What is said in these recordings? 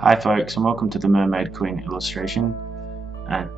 Hi folks and welcome to the Mermaid Queen illustration. I'm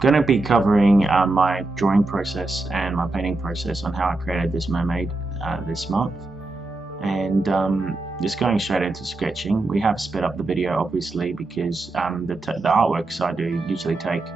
going to be covering uh, my drawing process and my painting process on how I created this mermaid uh, this month and um, just going straight into sketching. We have sped up the video obviously because um, the, the artworks I do usually take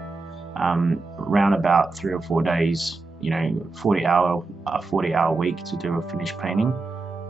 um, around about three or four days you know 40 hour a 40 hour week to do a finished painting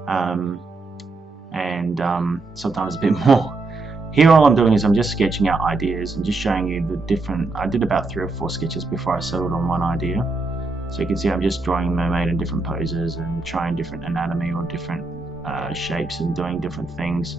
um, and um, sometimes a bit more here all I'm doing is I'm just sketching out ideas and just showing you the different, I did about three or four sketches before I settled on one idea. So you can see I'm just drawing mermaid in different poses and trying different anatomy or different uh, shapes and doing different things.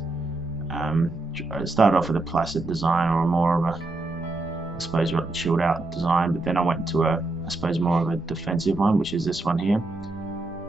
Um, I started off with a placid design or more of a, I suppose, chilled out design, but then I went to a, I suppose, more of a defensive one, which is this one here,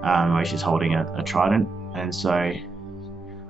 um, where she's holding a, a trident. And so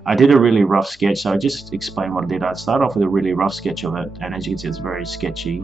I did a really rough sketch, so I just explained what I did. I started off with a really rough sketch of it, and as you can see, it's very sketchy.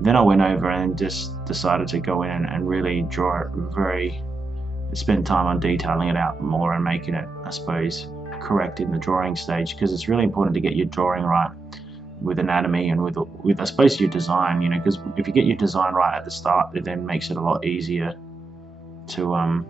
Then I went over and just decided to go in and, and really draw it very, spend time on detailing it out more and making it, I suppose, correct in the drawing stage because it's really important to get your drawing right with anatomy and with, with I suppose your design, you know, because if you get your design right at the start, it then makes it a lot easier to um,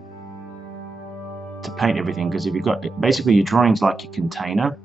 to paint everything because if you've got basically your drawings like your container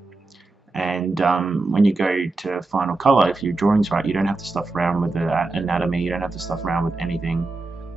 and um, when you go to final color if your drawings right you don't have to stuff around with the anatomy you don't have to stuff around with anything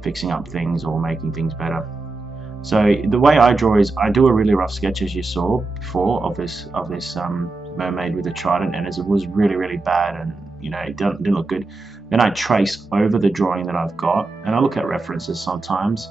fixing up things or making things better. So the way I draw is I do a really rough sketch as you saw before of this of this um, mermaid with a trident and as it was really really bad and you know it didn't, didn't look good. Then I trace over the drawing that I've got and I look at references sometimes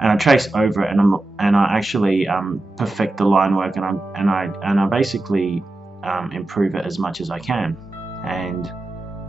and I trace over it and I'm and I actually um, perfect the line work and I and I and I basically um, improve it as much as I can. And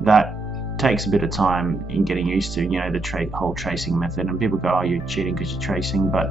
that takes a bit of time in getting used to you know the tra whole tracing method. And people go oh you're cheating because you're tracing but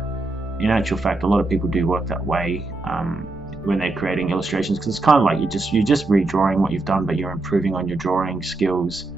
in actual fact a lot of people do work that way um, when they're creating illustrations because it's kind of like you just you're just redrawing what you've done but you're improving on your drawing skills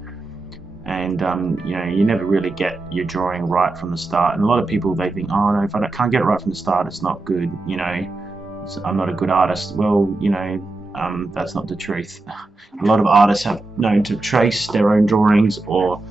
and um, you know you never really get your drawing right from the start. And a lot of people they think oh no if I can't get it right from the start it's not good you know? I'm not a good artist. Well you know um, that's not the truth. A lot of artists have known to trace their own drawings or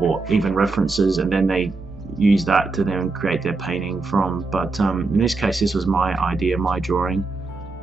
or even references and then they use that to then create their painting from. But um, in this case this was my idea my drawing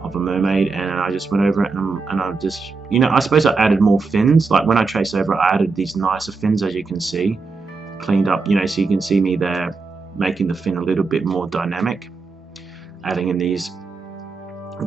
of a mermaid and I just went over it and, and I just you know I suppose I added more fins. Like when I trace over I added these nicer fins as you can see cleaned up you know so you can see me there making the fin a little bit more dynamic adding in these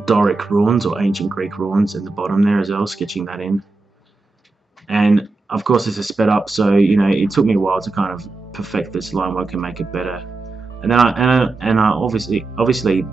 Doric ruins or ancient Greek ruins in the bottom there as well sketching that in. And of course this is sped up so you know it took me a while to kind of perfect this line work and make it better. And then I and I, and I obviously obviously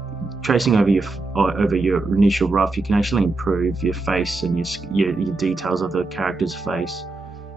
tracing over your over your initial rough, you can actually improve your face and your, your, your details of the character's face.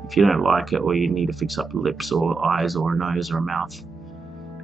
If you don't like it, or you need to fix up lips or eyes or a nose or a mouth,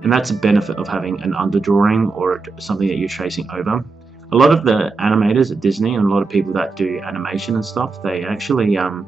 and that's a benefit of having an underdrawing or something that you're tracing over. A lot of the animators at Disney and a lot of people that do animation and stuff, they actually um,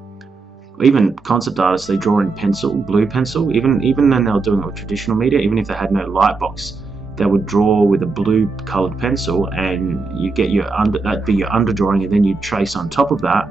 even concept artists they draw in pencil, blue pencil. Even even when they're doing it with traditional media, even if they had no light box, they would draw with a blue colored pencil and you get your under that'd be your underdrawing and then you trace on top of that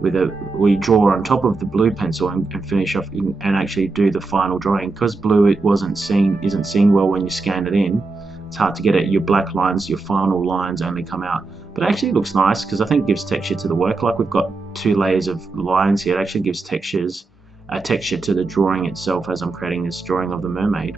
with a we draw on top of the blue pencil and, and finish off in, and actually do the final drawing. Because blue it wasn't seen isn't seen well when you scan it in. It's hard to get it your black lines your final lines only come out. But actually looks nice because I think it gives texture to the work. Like we've got two layers of lines here it actually gives textures a texture to the drawing itself as I'm creating this drawing of the mermaid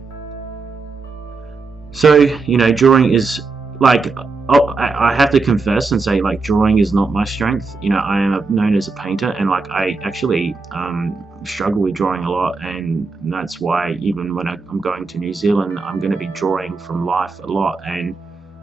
so, you know, drawing is like, oh, I have to confess and say, like, drawing is not my strength. You know, I am known as a painter, and like, I actually um, struggle with drawing a lot, and that's why even when I'm going to New Zealand, I'm going to be drawing from life a lot. And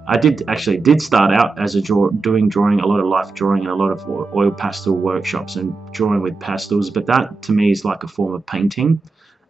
I did actually did start out as a draw, doing drawing, a lot of life drawing, and a lot of oil pastel workshops and drawing with pastels. But that to me is like a form of painting,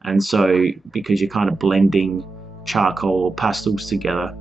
and so because you're kind of blending charcoal or pastels together.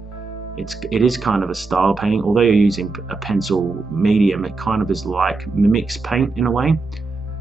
It's, it is kind of a style painting, although you're using a pencil medium, it kind of is like mimics paint in a way.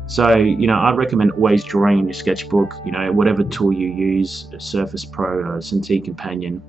So, you know, I'd recommend always drawing in your sketchbook, you know, whatever tool you use, Surface Pro or Cintiq Companion.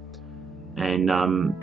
And, um,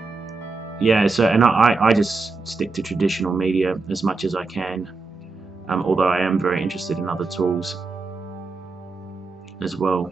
yeah, so and I, I just stick to traditional media as much as I can, um, although I am very interested in other tools as well.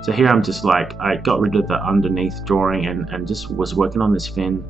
So here I'm just like, I got rid of the underneath drawing and, and just was working on this fin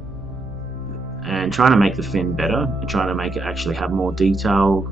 and trying to make the fin better and trying to make it actually have more detail,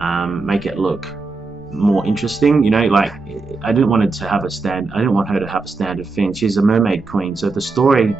um, make it look more interesting. You know, like I didn't want it to have a stand. I didn't want her to have a standard fin. She's a mermaid queen, so the story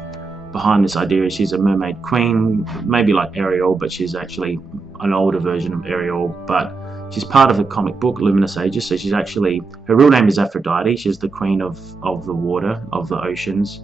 behind this idea is she's a mermaid queen, maybe like Ariel, but she's actually an older version of Ariel. But she's part of the comic book Luminous Ages, so she's actually her real name is Aphrodite. She's the queen of of the water, of the oceans,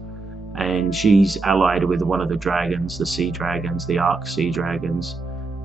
and she's allied with one of the dragons, the sea dragons, the Ark sea dragons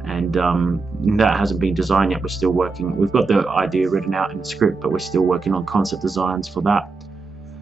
and um, that hasn't been designed yet. We're still working. We've got the idea written out in the script, but we're still working on concept designs for that.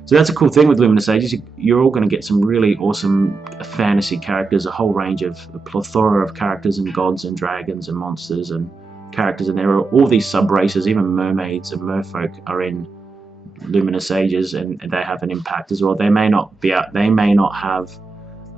So that's a cool thing with Luminous Ages. You're all going to get some really awesome fantasy characters, a whole range of a plethora of characters and gods and dragons and monsters and characters. And there are all these sub races, even mermaids and merfolk are in Luminous Ages, and they have an impact as well. They may not be out. They may not have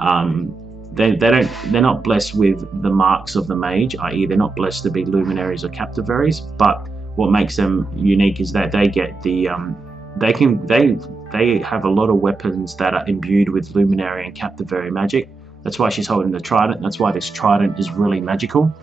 um, they, they don't they're not blessed with the marks of the mage, i.e., they're not blessed to be luminaries or captivaries. But what makes them unique is that they get the um, they can they they have a lot of weapons that are imbued with luminary and captivary magic. That's why she's holding the trident. That's why this trident is really magical.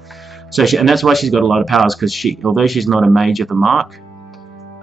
So she, and that's why she's got a lot of powers because she, although she's not a mage of the mark,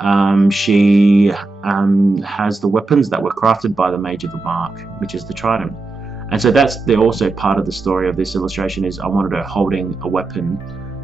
um, she um, has the weapons that were crafted by the mage of the mark, which is the trident. And so that's the also part of the story of this illustration is I wanted her holding a weapon.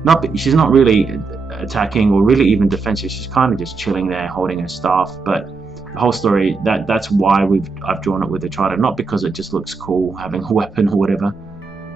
Not she's not really attacking or really even defensive. She's kind of just chilling there, holding her staff. But the whole story that that's why we've I've drawn it with a trident, not because it just looks cool having a weapon or whatever,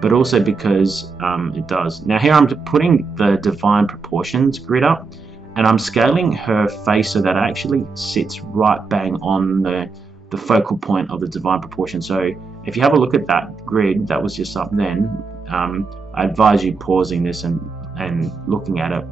but also because um, it does. Now here I'm putting the divine proportions grid up, and I'm scaling her face so that it actually sits right bang on the the focal point of the divine proportion. So if you have a look at that grid that was just up then, um, I advise you pausing this and, and looking at it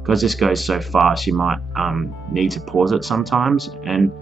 because um, this goes so fast you might um, need to pause it sometimes and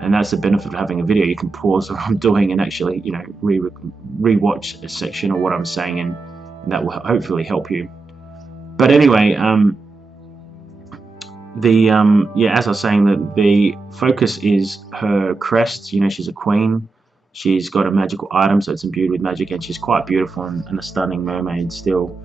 and that's the benefit of having a video you can pause what I'm doing and actually you know re rewatch a section or what I'm saying and, and that will hopefully help you but anyway um, the um, yeah as I was saying that the focus is her crest you know she's a queen She's got a magical item, so it's imbued with magic, and she's quite beautiful and, and a stunning mermaid still.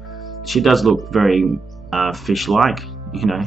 She does look very uh, fish-like, you know.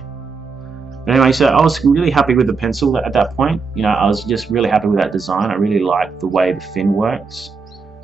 Anyway, so I was really happy with the pencil at that point. You know, I was just really happy with that design. I really liked the way the fin works.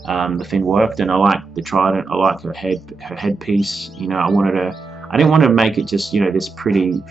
Um, the fin worked, and I liked the trident. I like her head, her headpiece. You know, I wanted to. I didn't want to make it just you know this pretty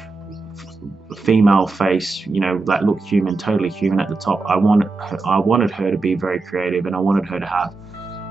female face, you know, that looked human, totally human at the top. I her, I wanted her to be very creative, and I wanted her to have,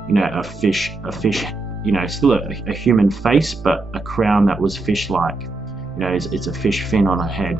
you know, a fish, a fish, you know, still a, a human face, but a crown that was fish-like. You know, it's, it's, a fish fin on her head.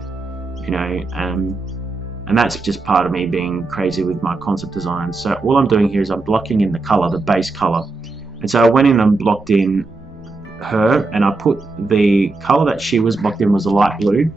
You know, um, and that's just part of me being crazy with my concept design. So all I'm doing here is I'm blocking in the color, the base color. And so I went in and blocked in her, and I put the color that she was blocked in was a light blue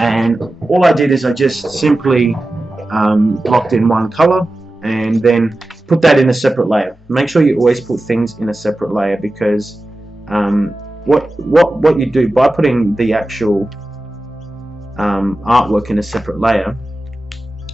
and all I did is I just simply um, blocked in one color and then put that in a separate layer. Make sure you always put things in a separate layer because um, what what what you do by putting the actual um, artwork in a separate layer,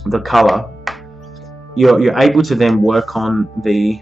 the color, you're you're able to then work on the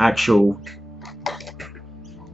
actual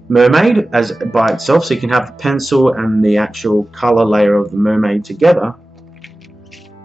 mermaid as by itself. So you can have the pencil and the actual color layer of the mermaid together.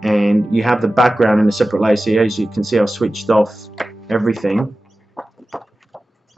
And you have the background in a separate layer. So as you can see I've switched off everything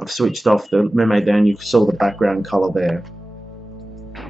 I've switched off the mermaid there and you saw the background color there.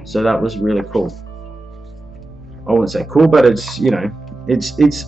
So that was really cool. I wouldn't say cool but it's you know it's it's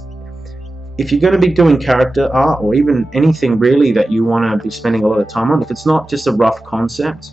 if you're going to be doing character art or even anything really that you want to be spending a lot of time on, if it's not just a rough concept,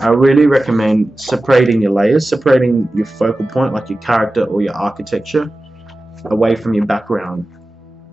I really recommend separating your layers, separating your focal point like your character or your architecture away from your background.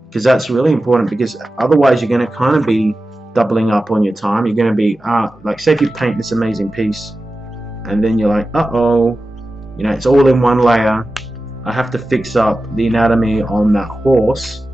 Because that's really important because otherwise you're going to kind of be doubling up on your time. You're going to be, ah, like say if you paint this amazing piece and then you're like, uh-oh, you know, it's all in one layer. I have to fix up the anatomy on that horse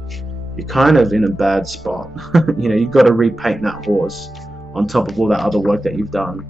you're kind of in a bad spot. you know, you've got to repaint that horse on top of all that other work that you've done.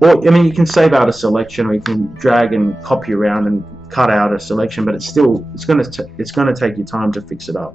Or, I mean, you can save out a selection, or you can drag and copy around and cut out a selection, but it's still it's gonna it's gonna take you time to fix it up.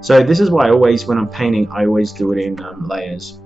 So this is why I always, when I'm painting, I always do it in um, layers.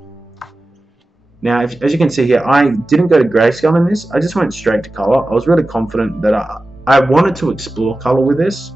Now, if, as you can see here, I didn't go to grayscale in this. I just went straight to color. I was really confident that I, I wanted to explore color with this.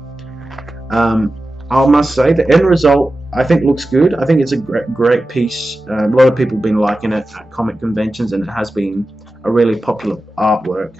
Um, I must say the end result I think looks good. I think it's a great, great piece. Uh, a lot of people have been liking it at comic conventions, and it has been a really popular artwork.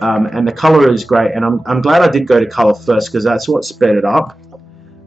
Um, and the color is great, and I'm, I'm glad I did go to color first because that's what sped it up.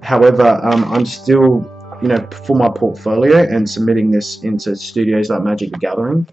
However, um, I'm still, you know, for my portfolio and submitting this into studios like Magic the Gathering,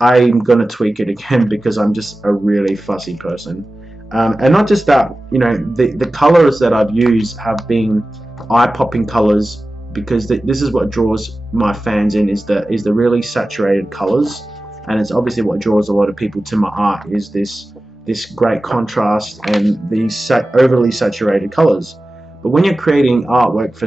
I'm going to tweak it again because I'm just a really fussy person. Um, and not just that, you know, the, the colors that I've used have been eye-popping colors because this is what draws my fans in is the is the really saturated colors and it's obviously what draws a lot of people to my art is this this great contrast and these sat overly saturated colors but when you're creating artwork for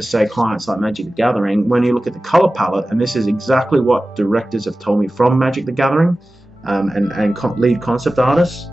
say clients like Magic the Gathering when you look at the color palette and this is exactly what directors have told me from Magic the Gathering um, and, and lead concept artists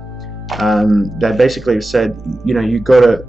um, they basically have said you know you've got to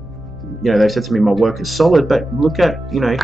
you know, they said to me my work is solid, but look at, you know,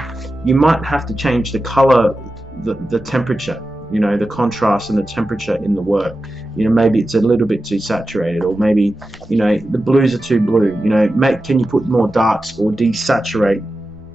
you might have to change the color, the, the temperature, you know, the contrast and the temperature in the work. You know, maybe it's a little bit too saturated, or maybe, you know, the blues are too blue. You know, make can you put more darks or desaturate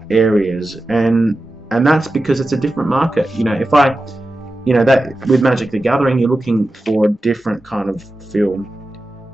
areas? And and that's because it's a different market. You know, if I, you know, that with Magic the Gathering, you're looking for a different kind of film.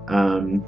Um,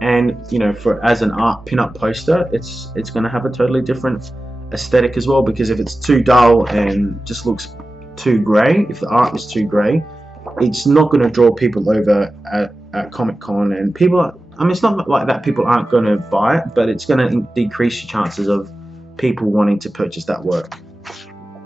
and you know for as an art pin-up poster it's it's going to have a totally different aesthetic as well because if it's too dull and just looks too grey if the art is too grey it's not going to draw people over at, at Comic Con and people are, I mean it's not like that people aren't going to buy it but it's going to decrease your chances of people wanting to purchase that work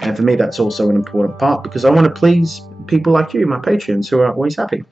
and for me that's also an important part because I want to please people like you my patrons who are always happy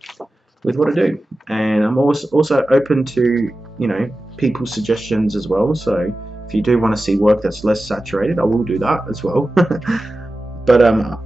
with what I do. And I'm also also open to you know people's suggestions as well. So if you do want to see work that's less saturated, I will do that as well. but um,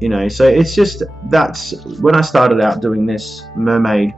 you know, so it's just that's when I started out doing this mermaid.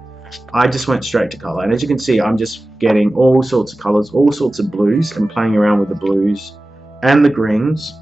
I just went straight to color, and as you can see, I'm just getting all sorts of colors, all sorts of blues, and playing around with the blues and the greens.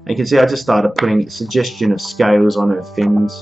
And you can see I just started putting suggestion of scales on her fins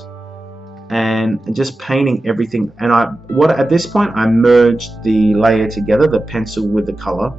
and just painting everything and I what at this point I merged the layer together the pencil with the color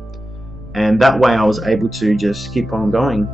and that way I was able to just keep on going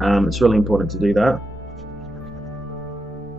um, it's really important to do that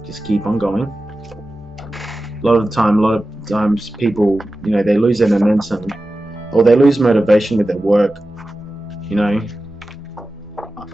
just keep on going a lot of the time a lot of times people you know they lose their momentum or they lose motivation with their work you know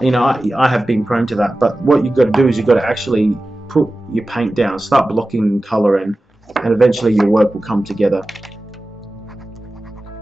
you know I, I have been prone to that but what you've got to do is you've got to actually put your paint down, start blocking colour in, and eventually your work will come together.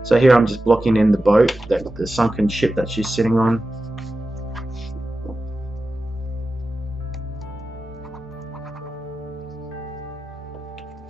So here I'm just blocking in the boat, that the sunken ship that she's sitting on.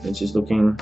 And she's looking,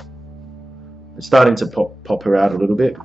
it's starting to pop, pop her out a little bit.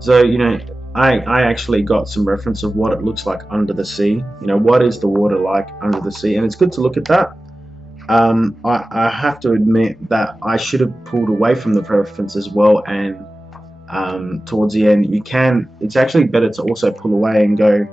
So, you know, I, I actually got some reference of what it looks like under the sea. You know, what is the water like under the sea? And it's good to look at that. Um, I, I have to admit that I should have pulled away from the reference as well. And um, towards the end, you can, it's actually better to also pull away and go,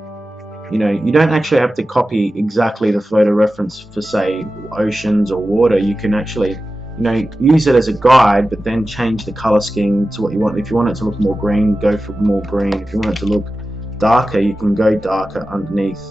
you know, you don't actually have to copy exactly the photo reference for, say, oceans or water. You can actually you know, use it as a guide, but then change the color scheme to what you want. If you want it to look more green, go for more green. If you want it to look darker, you can go darker underneath.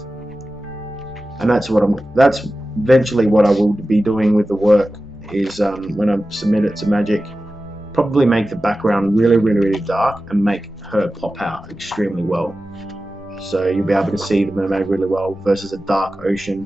And that's what I'm. That's eventually what I will be doing with the work. Is um, when I submit it to Magic, probably make the background really, really, really dark and make her pop out extremely well. So you'll be able to see the mermaid really well versus a dark ocean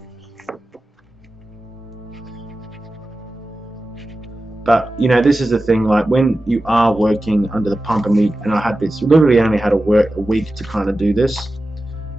but you know, this is the thing. Like when you are working under the pump, and we and I had this literally only had a work a week to kind of do this.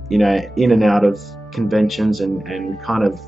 You know, in and out of conventions and and kind of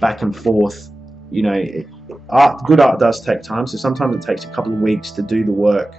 back and forth. You know, art good art does take time. So sometimes it takes a couple of weeks to do the work.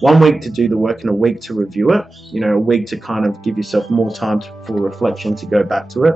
One week to do the work and a week to review it. You know, a week to kind of give yourself more time to, for reflection to go back to it.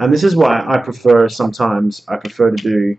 And this is why I prefer sometimes I prefer to do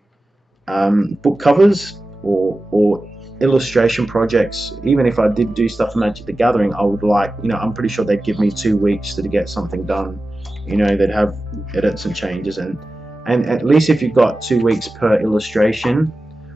um, book covers or, or illustration projects. Even if I did do stuff for Magic the Gathering, I would like, you know, I'm pretty sure they'd give me two weeks to get something done. You know, they'd have edits and changes, and and at least if you've got two weeks per illustration,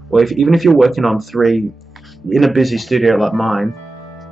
or if even if you're working on three in a busy studio like mine,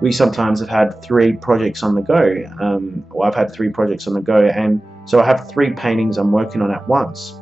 we sometimes have had three projects on the go. Um, or I've had three projects on the go, and so I have three paintings I'm working on at once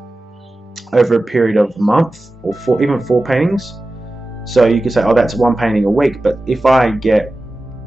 over a period of a month or four, even four paintings. So you could say, oh, that's one painting a week. But if I get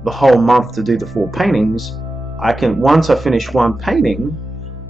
the whole month to do the four paintings, I can once I finish one painting,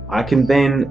I can then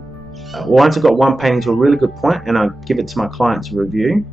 uh, once I've got one painting to a really good point and I give it to my client to review,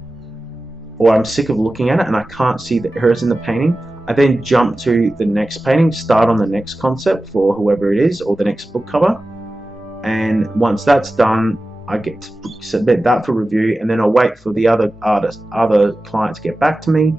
or I'm sick of looking at it and I can't see the errors in the painting, I then jump to the next painting, start on the next concept for whoever it is, or the next book cover. And once that's done, I get to submit that for review, and then I'll wait for the other artist, other clients get back to me.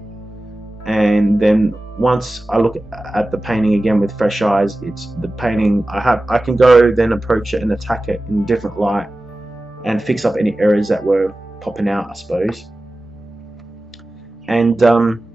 And then once I look at the painting again with fresh eyes, it's the painting I have. I can go then approach it and attack it in different light, and fix up any errors that were popping out, I suppose. And um,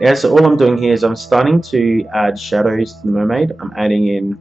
yeah, so all I'm doing here is I'm starting to add shadows to the mermaid. I'm adding in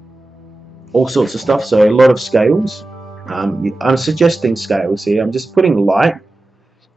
all sorts of stuff, so a lot of scales um, I'm suggesting scales here. I'm just putting light.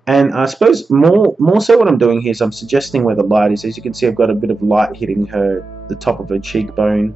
And I suppose more more so what I'm doing here is I'm suggesting where the light is. As you can see, I've got a bit of light hitting her, the top of her cheekbone,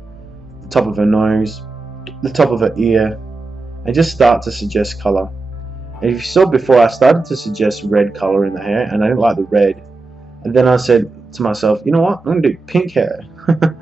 the top of her nose, the top of her ear, and just start to suggest color. And if you saw before, I started to suggest red color in the hair, and I didn't like the red. And then I said to myself, you know what? I'm going to do pink hair.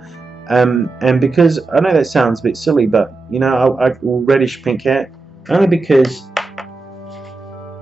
um, and because I know that sounds a bit silly, but you know, I, I reddish pink hair only because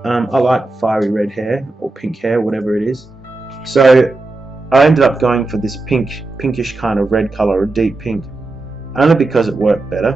um, I like fiery red hair or pink hair, whatever it is. So I ended up going for this pink, pinkish kind of red color, a deep pink, only because it worked better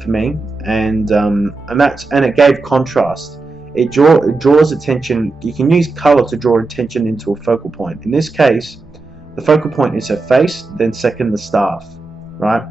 for me, and um, and that's and it gave contrast. It draw it draws attention. You can use color to draw attention into a focal point. In this case, the focal point is her face, then second the staff, right?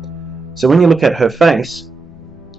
So when you look at her face,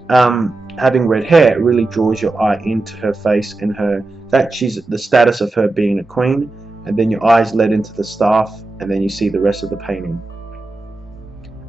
um, having red hair really draws your eye into her face and her that she's the status of her being a queen and then your eyes led into the staff and then you see the rest of the painting.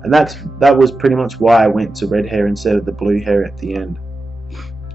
And that's that was pretty much why I went to red hair instead of the blue hair at the end.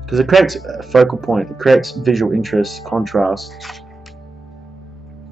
Because it creates a focal point it creates visual interest contrast.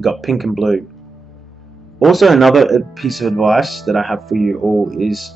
Got pink and blue also another piece of advice that I have for you all is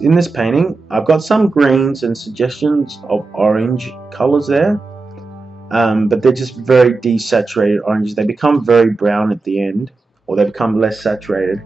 in this painting, I've got some greens and suggestions of orange colors there, um, but they're just very desaturated oranges. They become very brown at the end, or they become less saturated.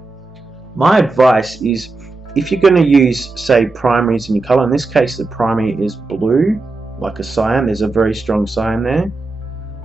My advice is if you're going to use, say, primaries in your color, in this case the primary is blue, like a cyan, there's a very strong cyan there.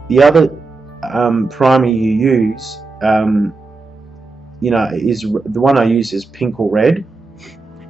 The other um, primary you use, um, you know, is the one I use is pink or red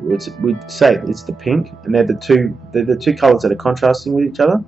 we'd say it's the pink, and they're the two they're the two colors that are contrasting with each other.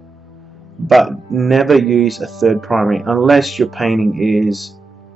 But never use a third primary unless your painting is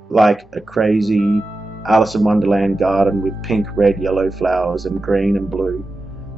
like a crazy Alice in Wonderland garden with pink, red, yellow flowers and green and blue,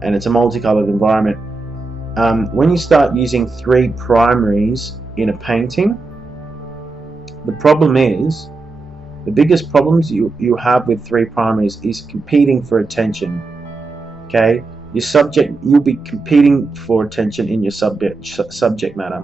and it's a multicolored environment. Um, when you start using three primaries in a painting, the problem is the biggest problems you, you have with three primaries is competing for attention okay? Your subject you'll be competing for attention in your subject subject matter.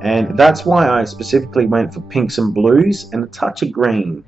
And that's why I specifically went for pinks and blues and a touch of green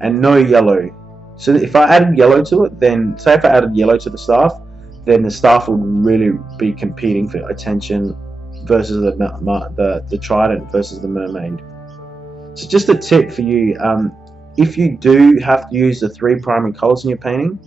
and no yellow. So if I added yellow to it then say if I added yellow to the staff then the staff would really be competing for attention versus the the, the trident versus the mermaid so just a tip for you um, if you do have to use the three primary colors in your painting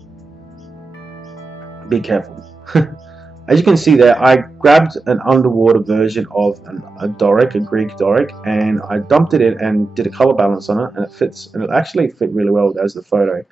be careful. as you can see there, I grabbed an underwater version of an, a Doric, a Greek Doric, and I dumped it in and did a color balance on it, and it fits, and it actually fit really well as the photo.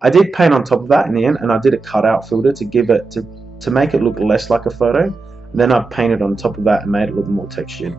I did paint on top of that in the end, and I did a cutout filter to give it to to make it look less like a photo. And then I painted on top of that and made it look more textured.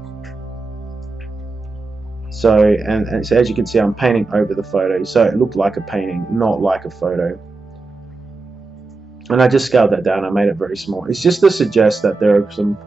So, and, and so as you can see, I'm painting over the photo, so it looked like a painting, not like a photo. And I just scaled that down. I made it very small. It's just to suggest that there are some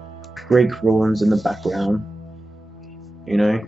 Greek ruins in the background you know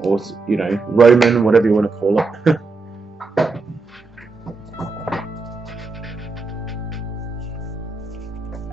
or you know Roman whatever you want to call it.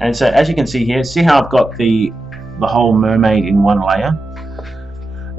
And so as you can see here see how I've got the the whole mermaid in one layer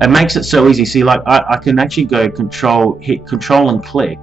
it makes it so easy. See like I, I can actually go control hit control and click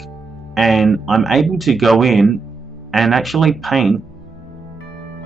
and I'm able to go in and actually paint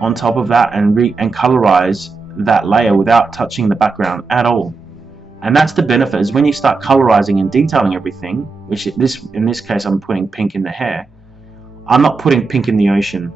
on top of that and re and colorize that layer without touching the background at all. And that's the benefit is when you start colorizing and detailing everything which this in this case I'm putting pink in the hair I'm not putting pink in the ocean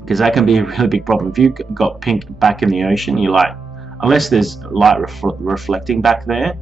because that can be a really big problem. If you got pink back in the ocean you're like unless there's light reflecting back there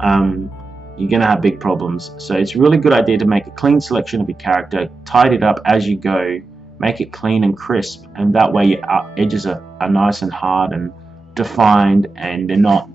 um, you're going to have big problems. So it's a really good idea to make a clean selection of your character, tidy it up as you go, make it clean and crisp, and that way your uh, edges are, are nice and hard and defined, and they're not,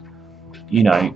you know,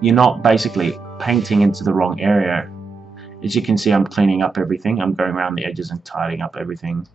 you're not basically painting into the wrong area. As you can see, I'm cleaning up everything. I'm going around the edges and tidying up everything.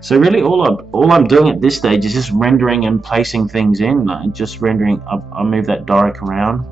So really, all I'm all I'm doing at this stage is just rendering and placing things in. Like just rendering. I'll, I'll move that Doric around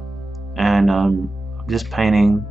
and um, I'm just painting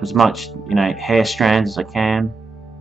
as much you know hair strands as I can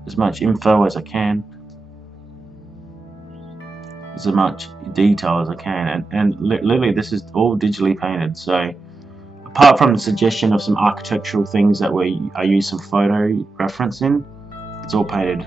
as much info as I can as much detail as I can and, and literally this is all digitally painted so apart from the suggestion of some architectural things that we I use some photo reference in it's all painted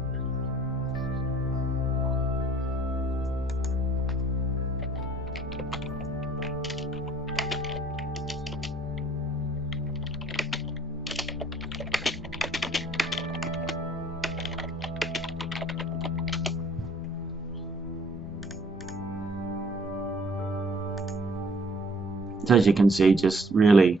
can see just really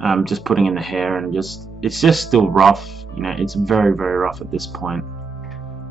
um, just putting in the hair and just it's just still rough you know it's very very rough at this point.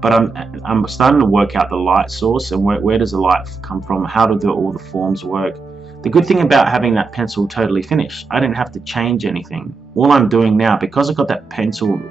But I'm, I'm starting to work out the light source and where, where does the light come from? How do the, all the forms work? The good thing about having that pencil totally finished I didn't have to change anything. All I'm doing now because I've got that pencil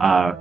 uh,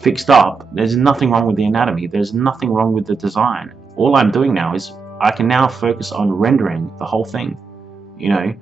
fixed up there's nothing wrong with the anatomy there's nothing wrong with the design. All I'm doing now is I can now focus on rendering the whole thing, you know,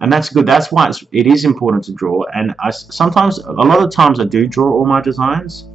and that's good. That's why it's, it is important to draw. And I sometimes, a lot of times, I do draw all my designs,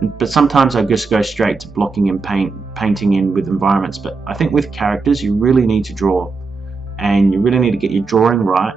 but sometimes I just go straight to blocking and paint, painting in with environments. But I think with characters, you really need to draw, and you really need to get your drawing right,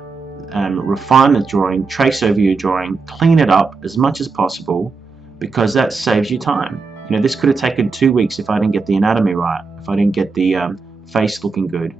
um, refine the drawing, trace over your drawing, clean it up as much as possible, because that saves you time. You know, this could have taken two weeks if I didn't get the anatomy right, if I didn't get the um, face looking good.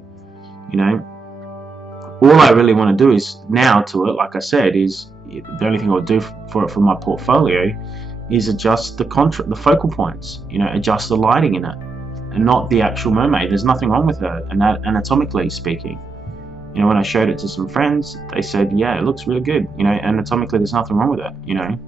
You know, all I really want to do is now to it, like I said, is the only thing I'll do for it for my portfolio is adjust the the focal points. You know, adjust the lighting in it, and not the actual mermaid. There's nothing wrong with her, anatomically speaking. You know, when I showed it to some friends, they said, "Yeah, it looks really good." You know, anatomically, there's nothing wrong with it. You know,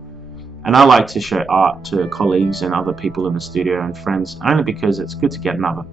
and I like to show art to colleagues and other people in the studio and friends, only because it's good to get another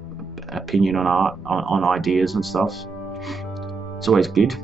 opinion on art, on, on ideas and stuff. It's always good.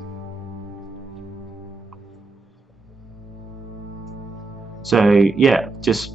So yeah, just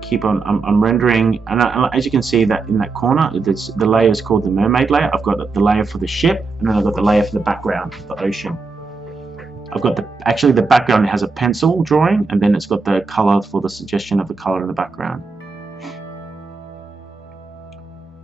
keep on. I'm, I'm rendering, and I, as you can see that in that corner, the layer is called the mermaid layer. I've got the layer for the ship, and then I've got the layer for the background, the ocean. I've got the actually the background has a pencil drawing, and then it's got the color for the suggestion of the color in the background.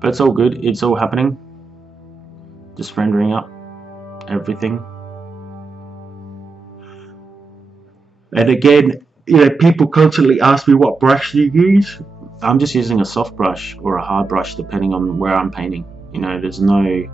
But it's all good. It's all happening. Just rendering up everything. And again, you know, people constantly ask me what brush do you use. I'm just using a soft brush or a hard brush depending on where I'm painting. You know, there's no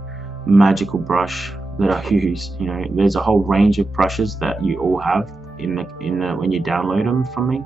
magical brush that I use. You know, there's a whole range of brushes that you all have in the in the when you download them from me.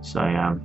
So um,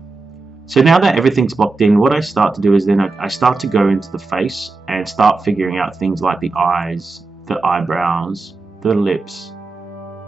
so now that everything's blocked in, what I start to do is then I, I start to go into the face and start figuring out things like the eyes, the eyebrows, the lips,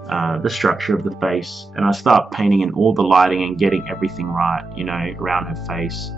uh, the structure of the face, and I start painting in all the lighting and getting everything right. You know, around her face,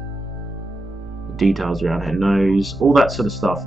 details around her nose, all that sort of stuff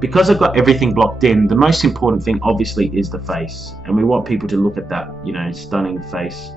because I've got everything blocked in, the most important thing obviously is the face, and we want people to look at that, you know, stunning face.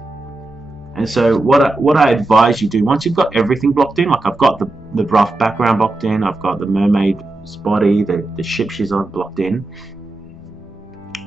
And so what I, what I advise you do once you've got everything blocked in, like I've got the the rough background blocked in, I've got the mermaid's body, the the ship she's on blocked in.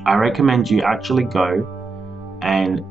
I recommend you actually go and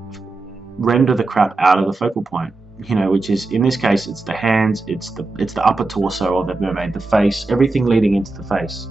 render the crap out of the focal point you know, which is in this case it's the hands, it's the it's the upper torso of the mermaid, the face, everything leading into the face.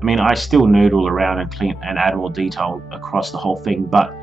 I mean, I still noodle around and clean and add more detail across the whole thing, but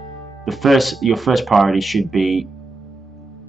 the first your first priority should be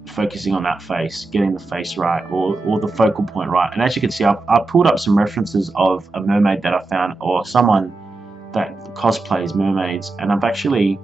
focusing on that face, getting the face right or, or the focal point right. And as you can see, I've, I've pulled up some references of a mermaid that I found or someone that cosplays mermaids, and I've actually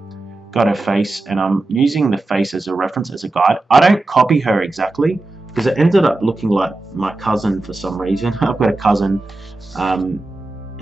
got her face and I'm using the face as a reference, as a guide. I don't copy her exactly because it ended up looking like my cousin for some reason. I've got a cousin um,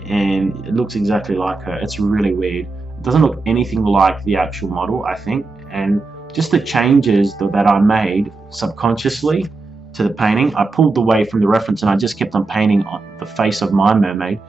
and it looks exactly like her. It's really weird. Doesn't look anything like the actual model, I think. And just the changes that I made subconsciously to the painting, I pulled away from the reference and I just kept on painting on the face of my mermaid.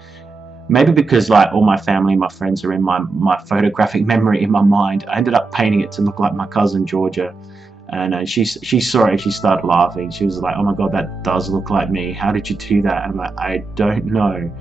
Maybe because like all my family my friends are in my my photographic memory in my mind. I ended up painting it to look like my cousin Georgia. And uh, she she saw it she started laughing. She was like oh my god that does look like me. How did you do that? And I'm like I don't know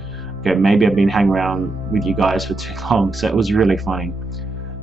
okay maybe I've been hanging around with you guys for too long so it was really funny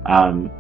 um,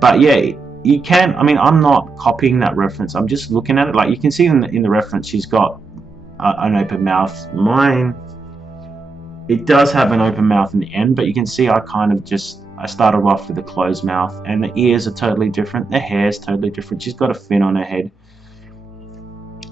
but yeah you can I mean I'm not copying that reference I'm just looking at it like you can see in the, in the reference she's got an open mouth mine it does have an open mouth in the end, but you can see I kind of just I started off with a closed mouth, and the ears are totally different. The hair is totally different. She's got a fin on her head.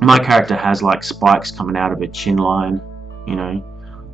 My character has like spikes coming out of her chin line, you know.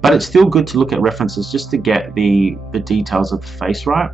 But it's still good to look at references just to get the the details of the face right,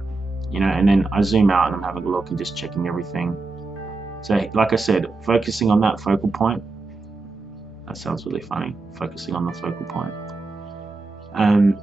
you know. And then I zoom out and I'm having a look and just checking everything. So, like I said, focusing on that focal point. That sounds really funny. Focusing on the focal point um,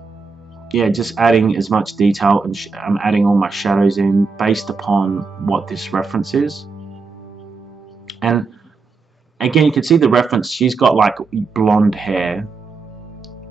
yeah, just adding as much detail and I'm adding all my shadows in based upon what this reference is. And again, you can see the reference. She's got like blonde hair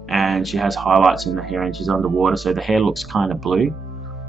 and she has highlights in the hair and she's underwater. So the hair looks kind of blue.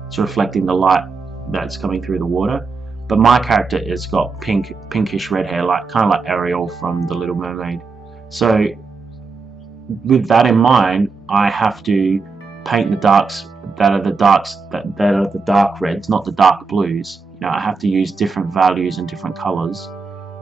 It's reflecting the light that's coming through the water. But my character has got pink, pinkish red hair, like kind of like Ariel from The Little Mermaid. So with that in mind, I have to paint the darks that are the darks that, that are the dark reds, not the dark blues. You know, I have to use different values and different colors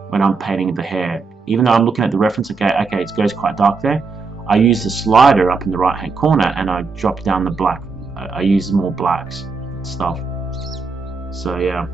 when I'm painting the hair. Even though I'm looking at the reference, okay, okay, it goes quite dark there. I use the slider up in the right hand corner and I drop down the black. I, use more blacks stuff. So yeah.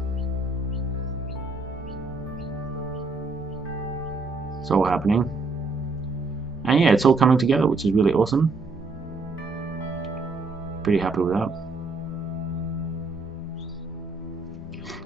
It's all happening. And yeah, it's all coming together, which is really awesome. Pretty happy with that.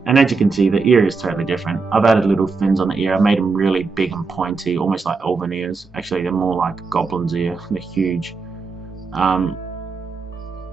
And as you can see, the ear is totally different. I've added little fins on the ear. I made them really big and pointy, almost like elven ears. Actually, they're more like goblin's ear. They're huge. Um,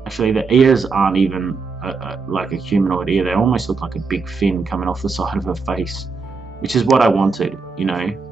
actually, the ears aren't even a, a, like a humanoid ear. They almost look like a big fin coming off the side of her face, which is what I wanted, you know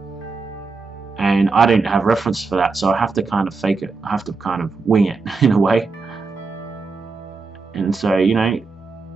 and I didn't have reference for that, so I have to kind of fake it. I have to kind of wing it in a way. And so, you know,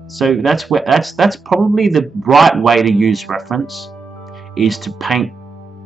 so that's where that's that's probably the right way to use reference is to paint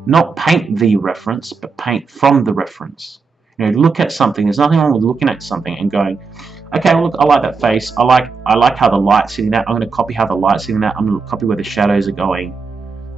not paint the reference, but paint from the reference. You know, look at something. There's nothing wrong with looking at something and going, okay, well, look, I like that face. I like I like how the light's sitting there. I'm going to copy how the light's sitting there. I'm going to copy where the shadows are going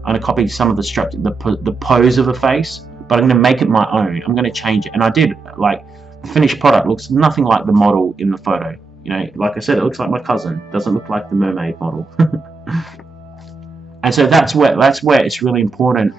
I'm going to copy some of the structure, the, the pose of a face, but I'm going to make it my own. I'm going to change it. And I did. Like, the finished product looks nothing like the model in the photo. You know, like I said, it looks like my cousin. Doesn't look like the mermaid model. and so that's where that's where it's really important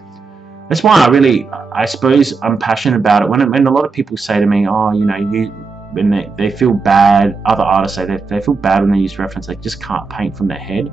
that's why I really, I suppose, I'm passionate about it. When when a lot of people say to me, "Oh, you know, you," when they, they feel bad, other artists say they, they feel bad when they use reference. They just can't paint from their head.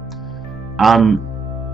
Um,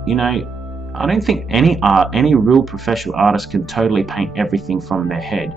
you know, I don't think any art, any real professional artist can totally paint everything from their head.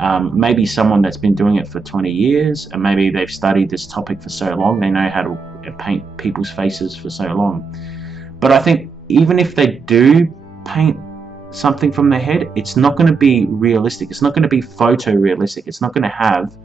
Um, maybe someone that's been doing it for 20 years, and maybe they've studied this topic for so long, they know how to paint people's faces for so long. But I think even if they do paint something from their head, it's not going to be realistic. It's not going to be photorealistic. It's not going to have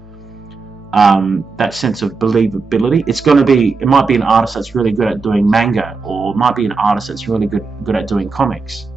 um, that sense of believability. It's going to be, it might be an artist that's really good at doing manga, or it might be an artist that's really good good at doing comics,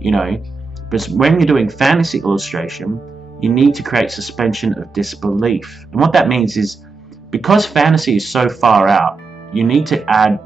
you know. But when you're doing fantasy illustration, you need to create suspension of disbelief. And what that means is because fantasy is so far out, you need to add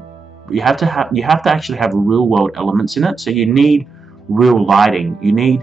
you have to have you have to actually have real world elements in it. So you need real lighting. You need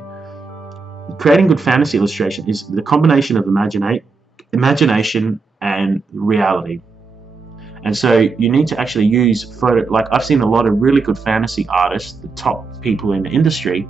creating good fantasy illustration is the combination of imaginate imagination and reality. And so you need to actually use photo like I've seen a lot of really good fantasy artists, the top people in the industry,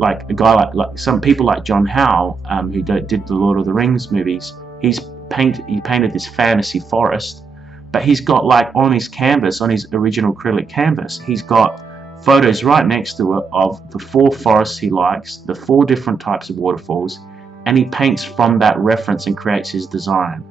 like a guy like, like some people like John Howe, um, who did the Lord of the Rings movies. He's paint he painted this fantasy forest, but he's got like on his canvas, on his original acrylic canvas, he's got photos right next to it of the four forests he likes, the four different types of waterfalls, and he paints from that reference and creates his design.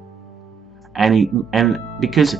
And he and because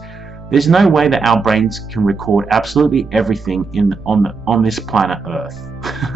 there's no way that our brains can record absolutely everything in on the, on this planet Earth.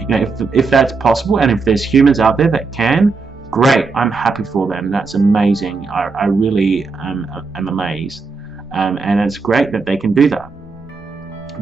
you know, if, if that's possible, and if there's humans out there that can, great. I'm happy for them. That's amazing. I, I really am, am amazed, um, and it's great that they can do that.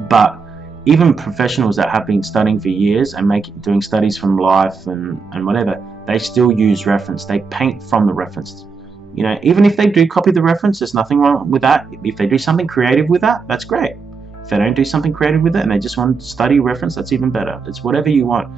But even professionals that have been studying for years and making doing studies from life and, and whatever, they still use reference. They paint from the reference. You know, even if they do copy the reference, there's nothing wrong with that. If they do something creative with that, that's great. If they don't do something creative with it and they just want to study reference, that's even better. It's whatever you want.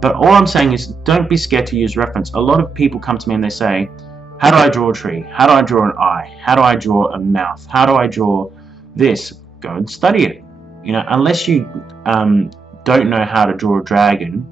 But all I'm saying is don't be scared to use reference. A lot of people come to me and they say, how do I draw a tree? How do I draw an eye? How do I draw a mouth? How do I draw this? Go and study it. You know, unless you um, don't know how to draw a dragon,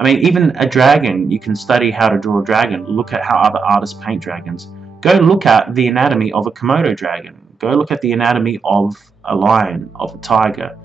I mean, even a dragon, you can study how to draw a dragon, look at how other artists paint dragons. Go look at the anatomy of a Komodo dragon. Go look at the anatomy of a lion, of a tiger.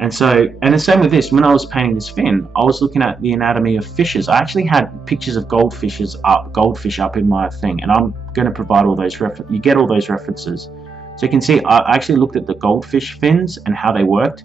And so, and the same with this, when I was painting this fin, I was looking at the anatomy of fishes. I actually had pictures of goldfishes up, goldfish up in my thing, and I'm going to provide all those refer you get all those references. So you can see I actually looked at the goldfish fins and how they worked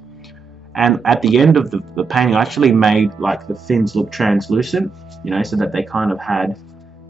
and at the end of the, the painting I actually made like the fins look translucent you know so that they kind of had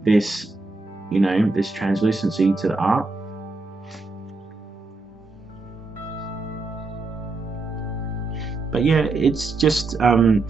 this you know this translucency to the art. But yeah it's just um,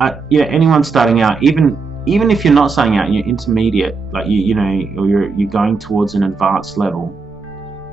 uh, yeah anyone starting out even even if you're not starting out you're intermediate like you you know or you're you're going towards an advanced level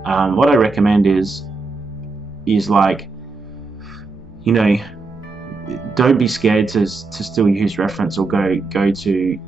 um, what I recommend is is like you know, don't be scared to to still use reference or go go to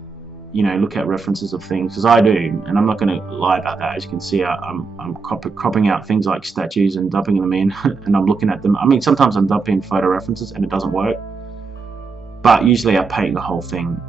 you know look at references of things because I do and I'm not going to lie about that. As you can see I, am I'm, I'm cropping out things like statues and dumping them in and I'm looking at them. I mean sometimes I'm dumping photo references and it doesn't work but usually I paint the whole thing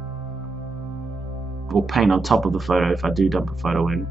or paint on top of the photo if I do dump a photo in.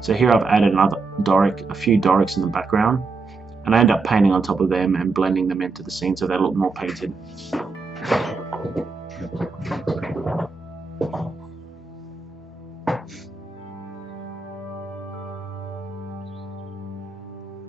So here I've added another Doric a few Dorics in the background and I end up painting on top of them and blending them into the scene so they look more painted.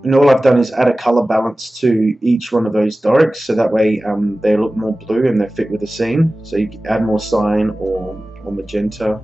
And all I've done is add a color balance to each one of those Dorics so that way um, they look more blue and they fit with the scene. So you can add more cyan or, or magenta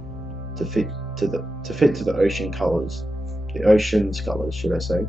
to fit to the to fit to the ocean colors, the ocean's colors, should I say.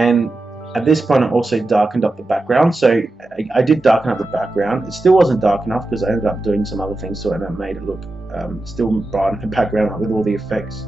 And at this point I also darkened up the background. So I, I, did darken up the background. It still wasn't dark enough because I ended up doing some other things to it that made it look um, still bright in the background with all the effects.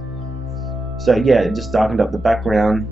So yeah it just darkened up the background.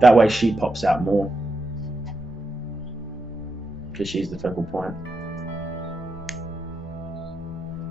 That way she pops out more. Because she's the focal point.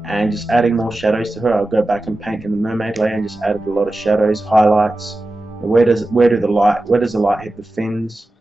And just adding more shadows to her, I'll go back and paint in the mermaid layer and just added a lot of shadows, highlights. Where does where do the light where does the light hit the fins?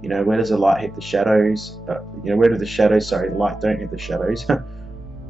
You know, where does the light hit the shadows? Uh, you know, where do the shadows, sorry, the light don't hit the shadows. you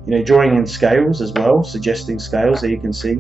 know, drawing in scales as well, suggesting scales that you can see.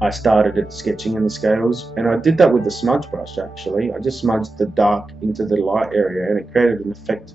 I started at sketching in the scales and I did that with the smudge brush actually. I just smudged the dark into the light area and it created an effect.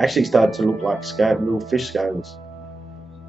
Actually started to look like scale, little fish scales,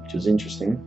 which was interesting.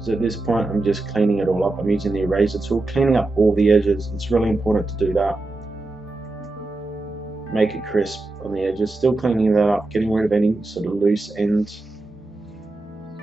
So at this point I'm just cleaning it all up. I'm using the eraser tool, cleaning up all the edges. It's really important to do that. Make it crisp on the edges. Still cleaning that up, getting rid of any sort of loose ends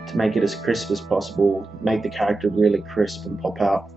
to make it as crisp as possible. Make the character really crisp and pop out.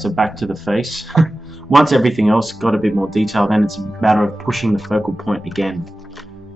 So back to the face. Once everything else got a bit more detail, then it's a matter of pushing the focal point again.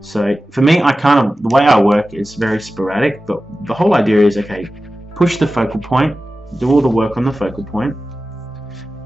So for me, I kind of, the way I work is very sporadic, but the whole idea is, okay, push the focal point, do all the work on the focal point,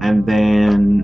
and then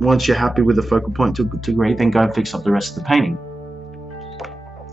once you're happy with the focal point to a degree, then go and fix up the rest of the painting.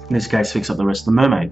In this case, fix up the rest of the mermaid.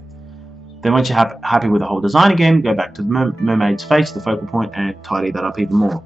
Then once you're happy with the whole design again, go back to the mermaid's face, the focal point, and tidy that up even more.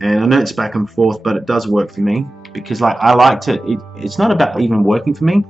And I know it's back and forth, but it does work for me because like I like to, it, it's not about even working for me.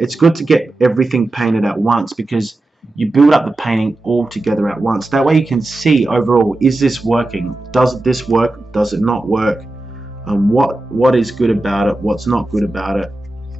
It's good to get everything painted at once because you build up the painting all together at once. That way you can see overall, is this working? Does this work? Does it not work? Um, what What is good about it? What's not good about it?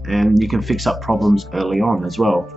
And you can fix up problems early on as well.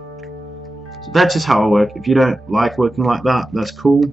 So that's just how I work. If you don't like working like that, that's cool.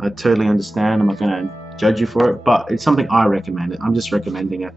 I totally understand. I'm not going to judge you for it, but it's something I recommend. I'm just recommending it.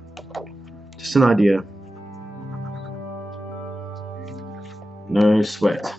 Just an idea. No sweat.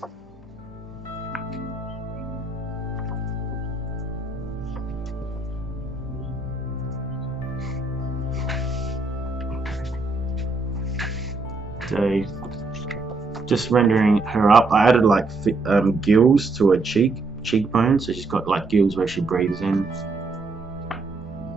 Just rendering her up. I added like um, gills to her cheek cheekbone, so she's got like gills where she breathes in.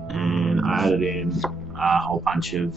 And I added in a whole bunch of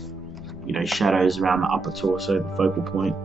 you know shadows around the upper torso, the focal point.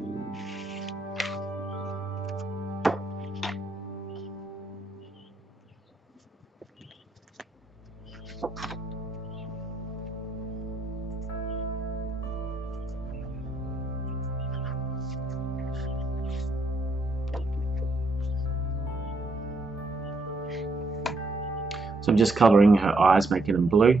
Just coloring her eyes, making them blue.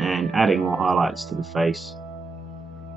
And adding more highlights to the face.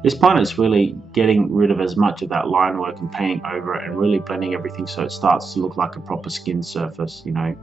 This is really getting rid of as much of that line work and painting over it and really blending everything so it starts to look like a proper skin surface, you know.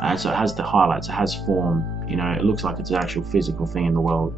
And so it has the highlights, it has form, you know, it looks like it's an actual physical thing in the world.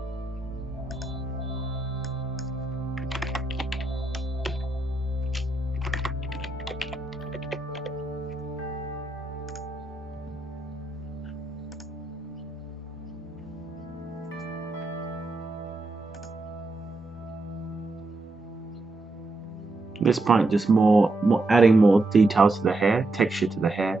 This point, just more, more adding more details to the hair, texture to the hair.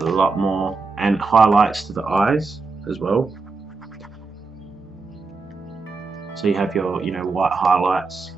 a lot more and highlights to the eyes as well so you have your you know white highlights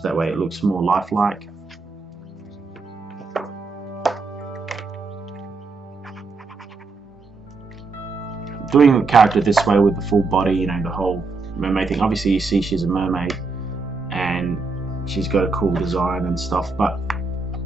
so that way it looks more lifelike. Doing the character this way with the full body you know the whole mermaid thing. Obviously you see she's a mermaid and she's got a cool design and stuff but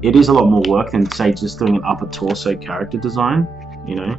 it is a lot more work than say just doing an upper torso character design you know?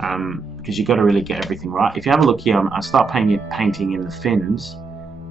Um, because you've got to really get everything right. If you have a look here I start painting, painting in the fins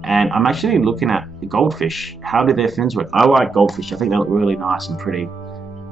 and I'm actually looking at the goldfish. How do their fins work? I like goldfish. I think they look really nice and pretty.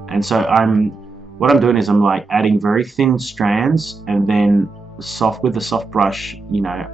And so I'm what I'm doing is I'm like adding very thin strands and then soft with the soft brush you know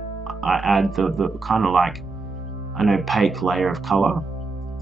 I add the, the kind of like an opaque layer of color.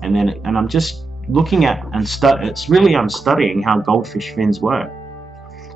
And then and I'm just looking at and study. It's really I'm studying how goldfish fins work.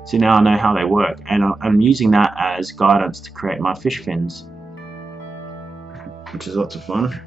So now I know how they work, and I'm using that as guidance to create my fish fins, which is lots of fun.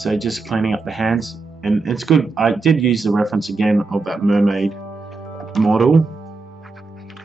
So just cleaning up the hands. And it's good. I did use the reference again of that mermaid model.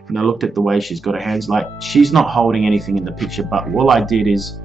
And I looked at the way she's got her hands. Like she's not holding anything in the picture but all I did is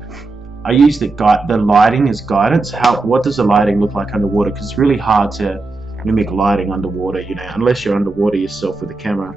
I used the guide the lighting as guidance. How what does the lighting look like underwater? Because it's really hard to mimic lighting underwater you know unless you're underwater yourself with a camera.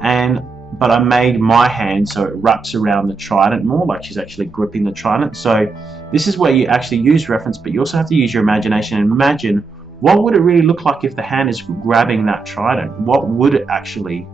And but I made my hand so it wraps around the trident more, like she's actually gripping the trident. So this is where you actually use reference, but you also have to use your imagination and imagine what would it really look like if the hand is grabbing that trident? What would it actually,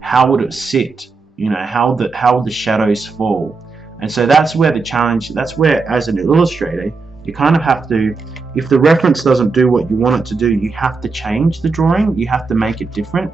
how would it sit? You know, how the how would the shadows fall? And so that's where the challenge, that's where as an illustrator, you kind of have to, if the reference doesn't do what you want it to do, you have to change the drawing, you have to make it different.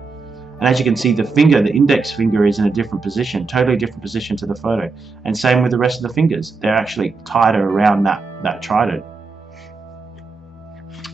And as you can see, the finger, the index finger is in a different position, totally different position to the photo. And same with the rest of the fingers. They're actually tighter around that, that trident.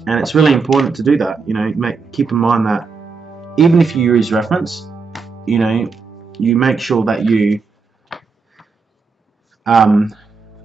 And it's really important to do that. You know, make, keep in mind that even if you use reference, you know, you make sure that you um,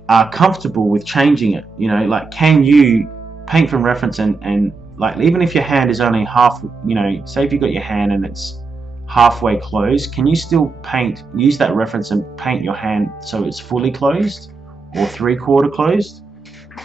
are comfortable with changing it. You know, like can you paint from reference and, and like even if your hand is only half, you know, say if you've got your hand and it's halfway closed, can you still paint, use that reference and paint your hand so it's fully closed or three quarter closed?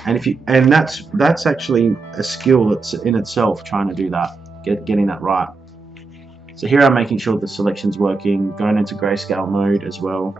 And if you, and that's that's actually a skill that's in itself trying to do that, get getting that right. So here I'm making sure the selection's working, going into grayscale mode as well.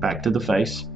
Back to the face.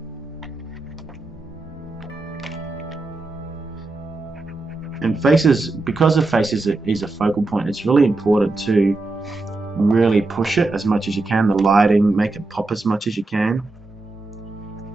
And faces, because the face is a, is a focal point, it's really important to really push it as much as you can, the lighting, make it pop as much as you can.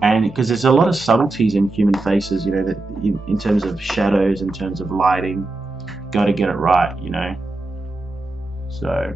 And because there's a lot of subtleties in human faces, you know, that in, in terms of shadows, in terms of lighting, got to get it right, you know. So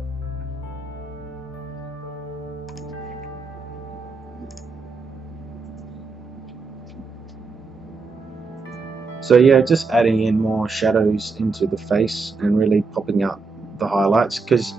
So yeah, just adding in more shadows into the face and really popping out the highlights because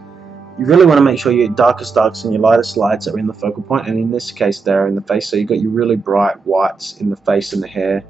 you really want to make sure your darkest darks and your lightest lights are in the focal point and in this case they're in the face. So you've got your really bright whites in the face and the hair.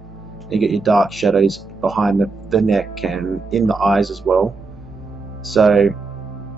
You get your dark shadows behind the, the neck and in the eyes as well. So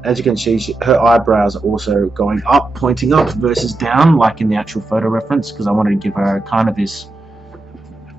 as you can see she, her eyebrows are also going up pointing up versus down like in the actual photo reference because I wanted to give her kind of this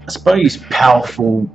I suppose powerful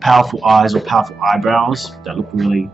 powerful eyes or powerful eyebrows that look really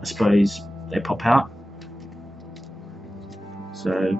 I suppose they pop out. So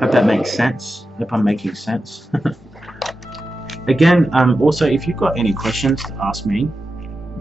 hope that makes sense. Hope I'm making sense. Again um, also if you've got any questions to ask me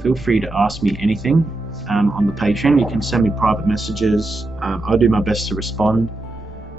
feel free to ask me anything um, on the Patreon. You can send me private messages. Um, I'll do my best to respond.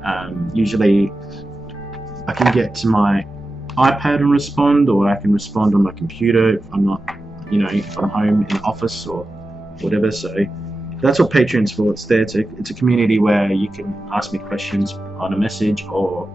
Um, usually I can get to my iPad and respond, or I can respond on my computer if I'm not, you know, if I'm home in office or whatever. So that's what Patreon's for. It's there to, it's a community where you can ask me questions on a message or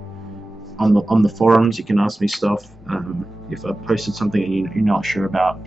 on the on the forums. You can ask me stuff um, if I posted something and you, you're not sure about.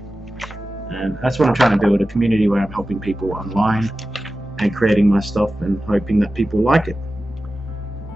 And that's what I'm trying to build a community where I'm helping people online and creating my stuff and hoping that people like it.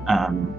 Um,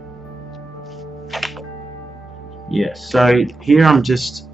yeah, so here I'm just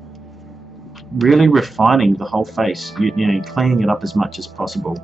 really refining the whole face, you, you, know, cleaning it up as much as possible.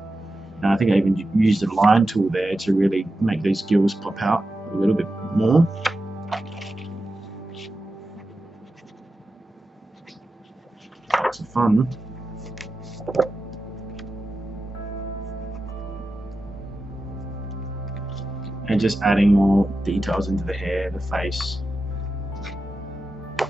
And I think I even used a line tool there to really make these gills pop out a little bit more. Lots of fun. And just adding more details into the hair, the face.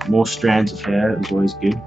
More strands of hair is always good.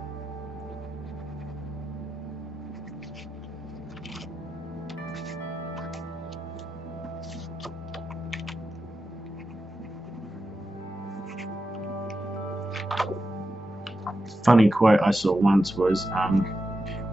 Funny quote I saw once was, um,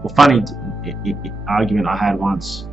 well, funny argument I had once.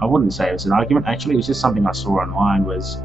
I wouldn't say it was an argument. Actually, it was just something I saw online. Was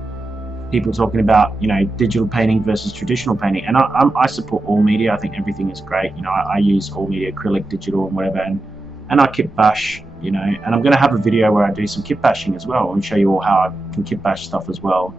people talking about you know digital painting versus traditional painting. And I, I'm, i support all media. I think everything is great. You know I, I, use all media acrylic digital and whatever and, and I kit bash you know. And I'm going to have a video where I do some kit bashing as well and show you all how I can kit bash stuff as well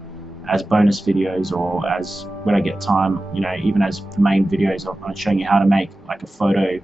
as bonus videos or as when I get time you know even as the main videos I'm showing you how to make like a photo.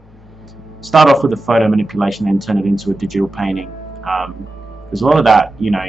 Start off with a photo manipulation and turn it into a digital painting. Um, there's a lot of that you know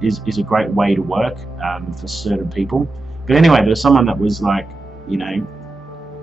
is, is a great way to work um, for certain people. But anyway, there was someone that was like, you know,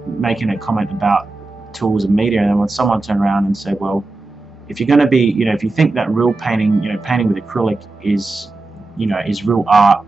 making a comment about tools and media, and then when someone turned around and said, well, if you're going to be, you know, if you think that real painting, you know, painting with acrylic is, you know, is real art,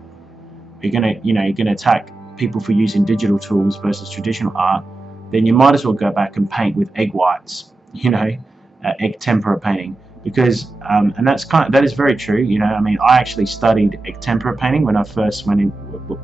you're going to, you know, you're going to attack people for using digital tools versus traditional art, then you might as well go back and paint with egg whites, you know, uh, egg tempera painting because um, and that's kind of, that is very true you know I mean I actually studied tempera painting when I first went in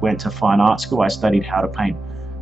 went to fine art school. I studied how to paint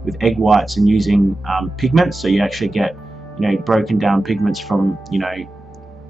with egg whites and using um, pigments. So you actually get you know broken down pigments from you know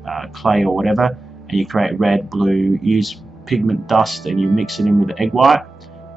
uh, clay or whatever and you create red blue use pigment dust and you mix it in with egg white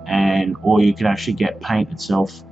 and or you can actually get paint itself.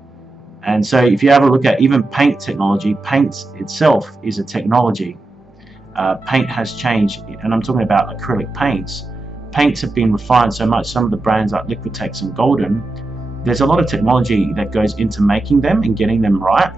And so if you have a look at even paint technology paint itself is a technology uh, paint has changed, and I'm talking about acrylic paints. Paints have been refined so much, some of the brands like Liquitex and Golden, there's a lot of technology that goes into making them and getting them right.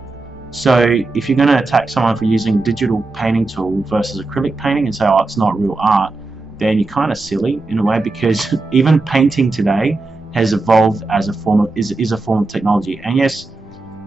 So if you're going to attack someone for using digital painting tool versus acrylic painting and say, oh, it's not real art, then you're kind of silly in a way because even painting today has evolved as a form of is, is a form of technology. And yes,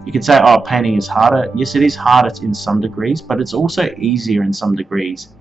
you could say, oh, painting is harder. Yes, it is harder in some degrees, but it's also easier in some degrees.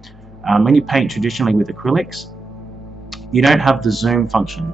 Um, when you paint traditionally with acrylics, you don't have the zoom function.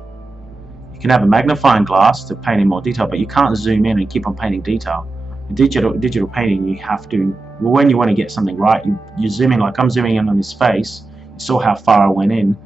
You can have a magnifying glass to paint in more detail, but you can't zoom in and keep on painting detail. In digital digital painting, you have to. Well, when you want to get something right, you you zoom in. Like I'm zooming in on his face. You saw how far I went in.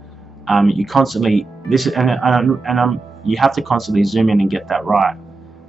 Um, you constantly this and and, and um, you have to constantly zoom in and get that right.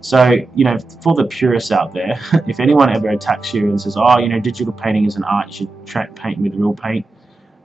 So, you know, for the purists out there, if anyone ever attacks you and says, oh, you know, digital painting is an art, you should try paint with real paint,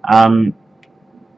um,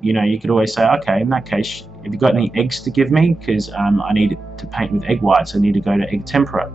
you know, you could always say, okay, in that case, have you got any eggs to give me? Because um, I need to paint with egg whites, I need to go to egg tempera.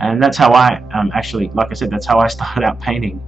And that's how I um, actually, like I said, that's how I started out painting.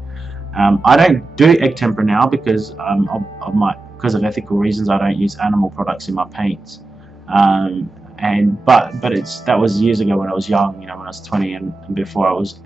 Um, I don't do egg tempera now because um, of, of, my because of ethical reasons. I don't use animal products in my paints. Um, and but but it's that was years ago when I was young you know when I was 20 and, and before I was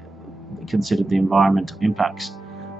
considered the environmental impacts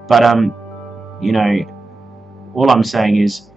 but um you know all I'm saying is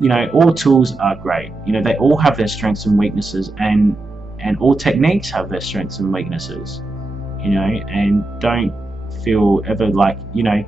you know all tools are great you know they all have their strengths and weaknesses and and all techniques have their strengths and weaknesses you you know, and don't feel ever like, you know,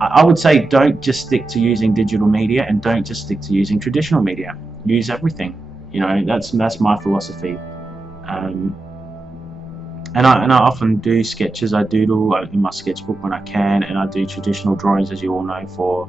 I would say don't just stick to using digital media and don't just stick to using traditional media. Use everything. You know, that's that's my philosophy. Um, and I and I often do sketches. I doodle in my sketchbook when I can, and I do traditional drawings, as you all know, for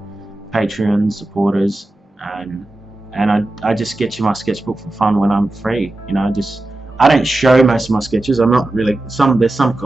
Patreon supporters, and and I I just sketch in my sketchbook for fun when I'm free. You know, just I don't show most of my sketches. I'm not really some there's some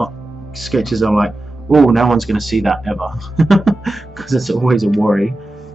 sketches I'm like oh, no one's going to see that ever, because it's always a worry.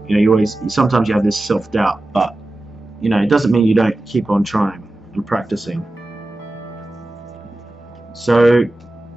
You know, you always sometimes you have this self doubt, but you know, it doesn't mean you don't keep on trying and practicing. So,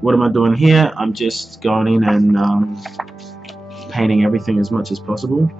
what am I doing here? I'm just going in and um, painting everything as much as possible.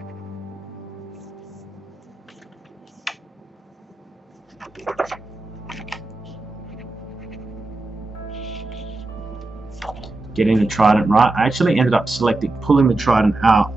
getting the trident right. I actually ended up selecting, pulling the trident out,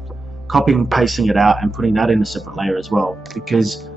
copying and pasting it out and putting that in a separate layer as well because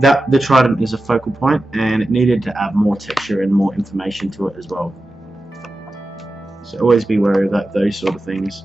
that the trident is a focal point and it needed to add more texture and more information to it as well. So always be wary of that, those sort of things.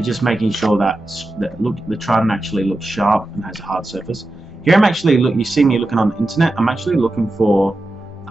Just making sure that that look the trident actually looks sharp and has a hard surface. Here I'm actually look. You see me looking on the internet. I'm actually looking for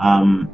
um,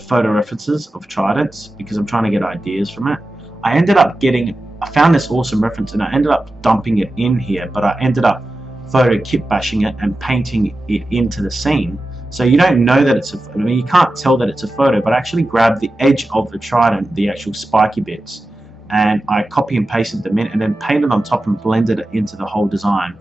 photo references of tridents because I'm trying to get ideas from it. I ended up getting. I found this awesome reference and I ended up dumping it in here, but I ended up photo kit bashing it and painting it into the scene. So you don't know that it's a. I mean, you can't tell that it's a photo, but I actually grabbed the edge of the trident, the actual spiky bits, and I copy and pasted them in and then painted on top and blended it into the whole design.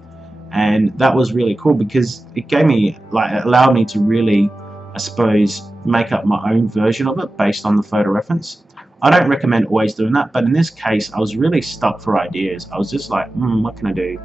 And that was really cool because it gave me like it allowed me to really I suppose make up my own version of it based on the photo reference. I don't recommend always doing that but in this case I was really stuck for ideas. I was just like hmm what can I do?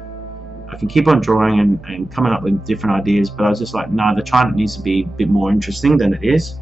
I can keep on drawing and, and coming up with different ideas but I was just like no nah, the trident needs to be a bit more interesting than it is.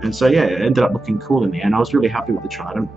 And so yeah it ended up looking cool in the end. I was really happy with the trident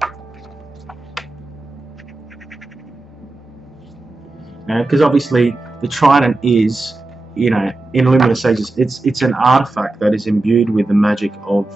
because uh, obviously the trident is, you know, in Luminous Ages, it's it's an artifact that is imbued with the magic of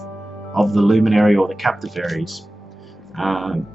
of the luminary or the captivaries. Um,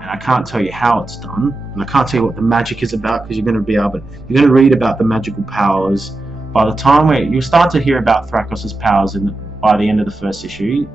and I can't tell you how it's done, and I can't tell you what the magic is about because you're going to be able, you're going to read about the magical powers. By the time where you start to hear about Thrakos's powers in the, by the end of the first issue,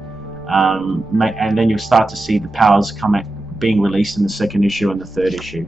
um, and then you'll start to see the powers coming being released in the second issue and the third issue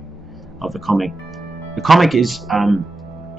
of the comic the comic is um,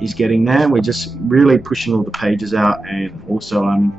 is getting there. We're just really pushing all the pages out, and also I'm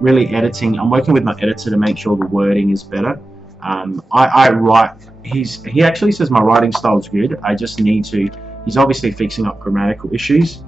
really editing. I'm working with my editor to make sure the wording is better. Um, I, I write. He's he actually says my writing style is good. I just need to. He's obviously fixing up grammatical issues.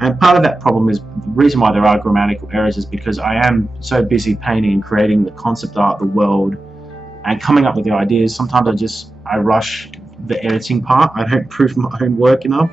And part of that problem is the reason why there are grammatical errors is because I am so busy painting and creating the concept art, the world, and coming up with the ideas. Sometimes I just I rush the editing part. I don't prove my own work enough.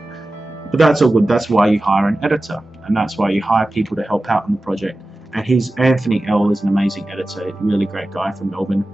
But that's all good. That's why you hire an editor, and that's why you hire people to help out on the project. And he's Anthony L is an amazing editor, really great guy from Melbourne,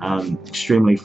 um, extremely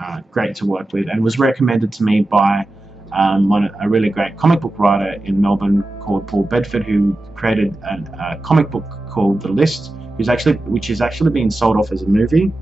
uh, great to work with, and was recommended to me by um, one, a really great comic book writer in Melbourne called Paul Bedford, who created a, comic book called The List, who's actually which is actually being sold off as a movie.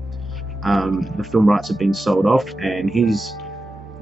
Um, the film rights have been sold off, and he's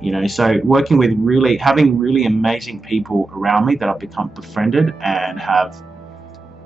you know so working with really having really amazing people around me that I've become befriended and have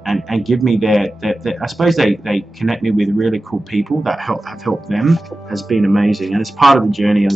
and, and give me their, their, their, I suppose they, they connect me with really cool people that help have helped them has been amazing. And it's part of the journey of,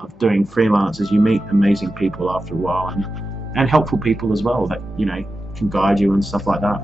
of doing freelance is you meet amazing people after a while and and helpful people as well that you know can guide you and stuff like that.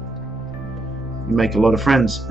You make a lot of friends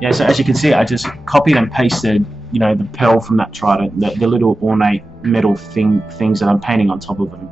yeah, so as you can see, I just copied and pasted, you know, the pearl from that trident, the, the little ornate metal thing things that I'm painting on top of them,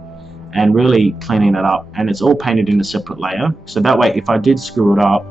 and really cleaning that up. And it's all painted in a separate layer, so that way, if I did screw it up,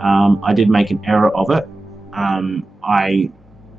um, I did make an error of it. um, I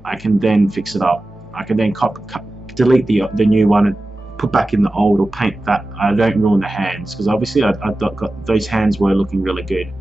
I can then fix it up. I can then cop, cop, delete the the new one and put back in the old or paint that. I don't ruin the hands because obviously I, I got those hands were looking really good.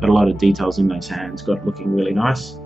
Got a lot of details in those hands. Got looking really nice.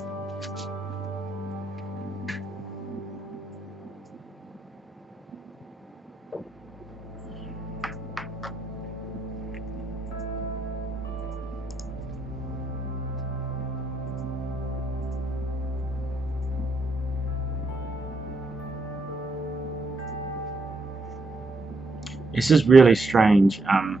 This is really strange um,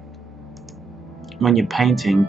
when you're painting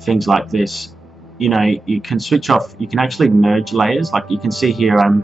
things like this you know you can switch off you can actually merge layers. Like you can see here I'm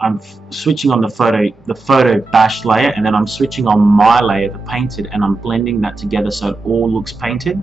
I'm switching on the photo the photo bash layer and then I'm switching on my layer the painted and I'm blending that together so it all looks painted.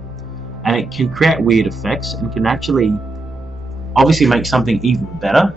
And it can create weird effects and can actually obviously make something even better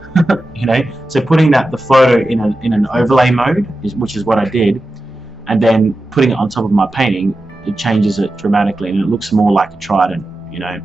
you know? So putting that the photo in, a, in an overlay mode is, which is what I did and then putting it on top of my painting it changes it dramatically and it looks more like a trident you know?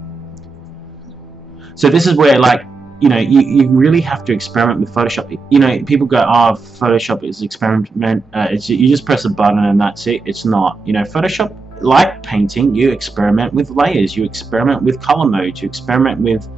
So this is where like you know you, you really have to experiment with Photoshop. You know people go oh Photoshop is experiment uh, it's, you just press a button and that's it. It's not. You know Photoshop like painting you experiment with layers you experiment with color modes you experiment with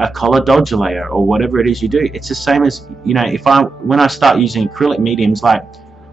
a color dodge layer or whatever it is you do. It's the same as you know if I when I start using acrylic mediums like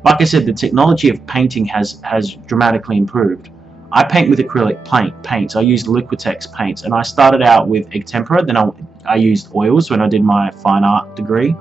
like I said the technology of painting has has dramatically improved. I paint with acrylic paint paints. I use Liquitex paints and I started out with egg tempera then I, I used oils when I did my fine art degree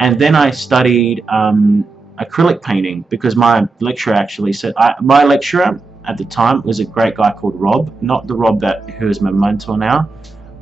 and then I studied um, acrylic painting because my lecturer actually said I, my lecturer at the time was a great guy called Rob not the Rob that who is my mentor now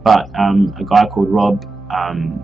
but um, a guy called Rob, um,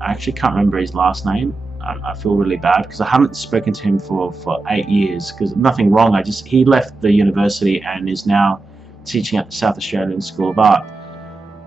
I actually can't remember his last name. Um, I feel really bad because I haven't spoken to him for, for eight years because nothing wrong. I just he left the university and is now teaching at the South Australian School of Art.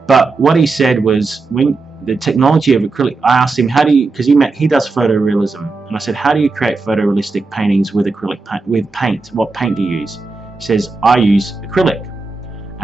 But what he said was when the technology of acrylic, I asked him how do you because he met he does photorealism and I said how do you create photorealistic paintings with acrylic with paint? What paint do you use? He says I use acrylic.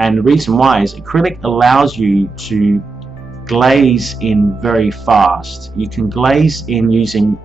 And the reason why is acrylic allows you to glaze in very fast. You can glaze in using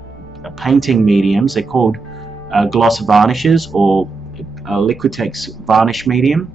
painting mediums. They're called uh, gloss varnishes or a Liquitex varnish medium.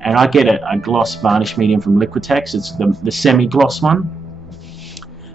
And I get a, a gloss varnish medium from Liquitex. It's the, the semi-gloss one.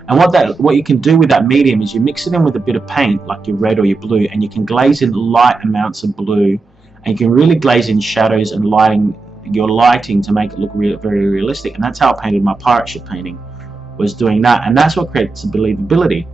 And what that what you can do with that medium is you mix it in with a bit of paint, like your red or your blue, and you can glaze in light amounts of blue, and you can really glaze in shadows and lighting your lighting to make it look real, very realistic. And that's how I painted my pirate ship painting was doing that. And that's what creates believability.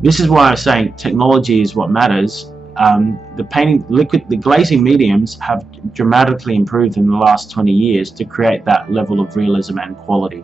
This is why I'm saying technology is what matters. Um, the painting liquid the glazing mediums have dramatically improved in the last 20 years to create that level of realism and quality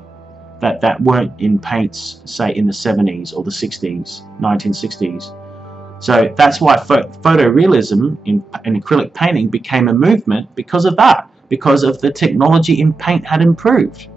that that weren't in paints say in the 70s or the 60s 1960s so that's why photorealism in, in acrylic painting became a movement because of that because of the technology in paint had improved.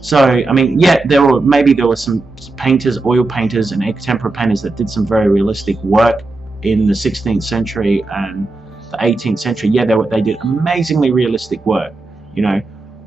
So, I mean, yeah, there were maybe there were some painters, oil painters and tempera painters that did some very realistic work in the 16th century and the 18th century. Yeah, they, were, they did amazingly realistic work, you know.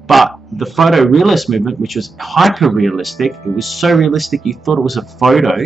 But the photorealist movement, which was hyper-realistic, it was so realistic you thought it was a photo,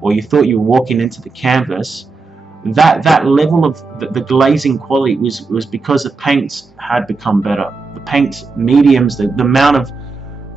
or you thought you were walking into the canvas, that that level of the, the, glazing quality was was because the paints had become better. The paint mediums the, the amount of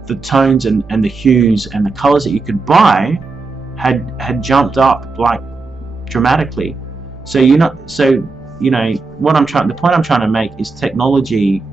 the tones and, and the hues and the colors that you could buy had had jumped up like dramatically. So you know so you know what I'm trying the point I'm trying to make is technology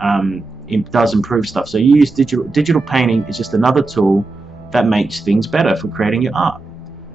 um, it does improve stuff. So you use digital digital painting is just another tool that makes things better for creating your art.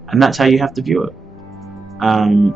And that's how you have to view it um,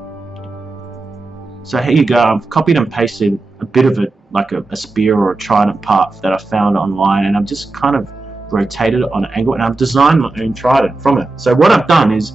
so here you go. I've copied and pasted a bit of it, like a, a, spear or a trident part that I found online, and I've just kind of rotated it on an angle, and I've designed my own trident from it. So what I've done is,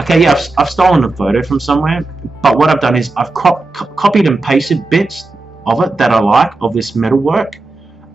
okay, yeah, I've, I've stolen a photo from somewhere, but what I've done is I've co copied and pasted bits of it that I like, of this metal work,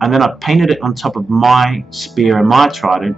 and then I painted it on top of my spear and my trident,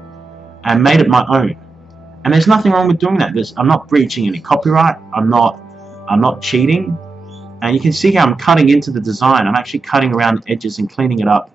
and made it my own. And there's nothing wrong with doing that. There's, I'm not breaching any copyright. I'm not I'm not cheating. And you can see how I'm cutting into the design. I'm actually cutting around the edges and cleaning it up.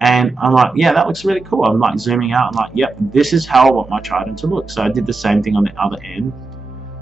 And I'm like, yeah, that looks really cool. I'm like zooming out. I'm like, yep, this is how I want my trident to look. So I did the same thing on the other end.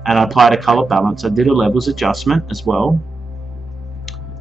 And I applied a color balance. I did a levels adjustment as well.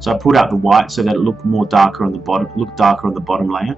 So I pulled out the white so that it looked more darker on the bottom, looked darker on the bottom layer.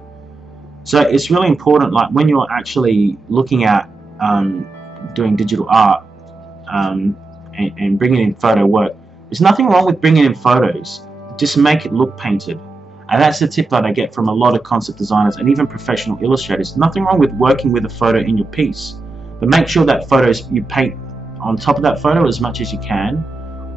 So it's really important, like when you're actually looking at um, doing digital art um, and, and bringing in photo work, there's nothing wrong with bringing in photos. Just make it look painted. And that's the tip that I get from a lot of concept designers and even professional illustrators. Nothing wrong with working with a photo in your piece, but make sure that photos you paint on top of that photo as much as you can,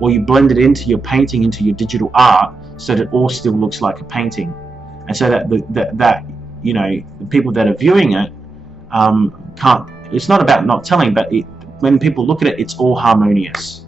or you blend it into your painting, into your digital art, so that it all still looks like a painting, and so that the, that, that you know the people that are viewing it um, can't. It's not about not telling, but it, when people look at it, it's all harmonious.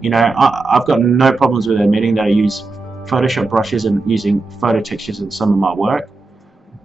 You know, I, I've got no problems with admitting that I use Photoshop brushes and using photo textures in some of my work,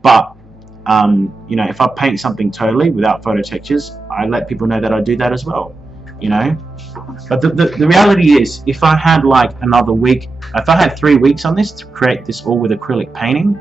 but um, you know, if I paint something totally without photo textures, I let people know that I do that as well. You know, but the, the, the reality is, if I had like another week, if I had three weeks on this to create this all with acrylic painting,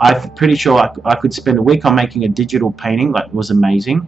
I'm pretty sure I, I could spend a week on making a digital painting that was amazing,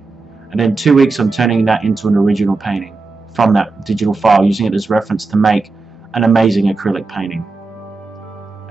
and then two weeks I'm turning that into an original painting from that digital file, using it as reference to make an amazing acrylic painting.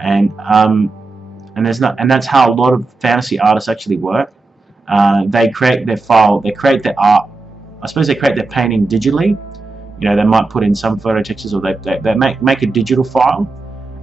And um, and there's not, and that's how a lot of fantasy artists actually work. Uh, they create their file, they create their art. I suppose they create their painting digitally. You know, they might put in some photo textures, or they, they, they make make a digital file,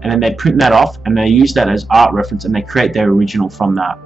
and then they print that off and they use that as art reference and they create their original from that.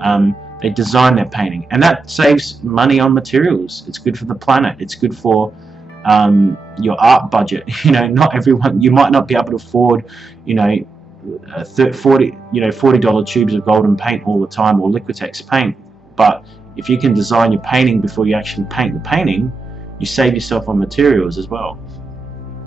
Um, they design their painting and that saves money on materials. It's good for the planet. It's good for um, your art budget. You know, not everyone. You might not be able to afford, you know, 40 you know 40 dollar tubes of golden paint all the time or Liquitex paint. But if you can design your painting before you actually paint the painting, you save yourself on materials as well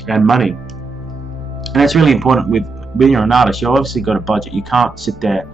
and money and that's really important with when you're an artist you obviously got a budget you can't sit there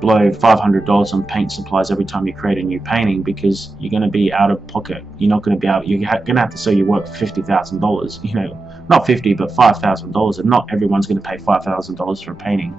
blow $500 on paint supplies every time you create a new painting because you're going to be out of pocket. You're not going to be able you're going to have to sell your work for $50,000 you know. Not 50 but $5,000 and not everyone's going to pay $5,000 for a painting.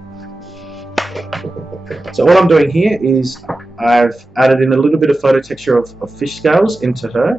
So what I'm doing here is I've added in a little bit of photo texture of, of fish scales into her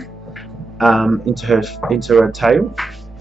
um, into her into her tail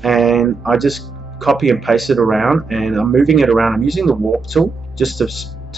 and I just copy and paste it around and I'm moving it around. I'm using the warp tool just to,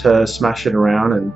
to smash it around and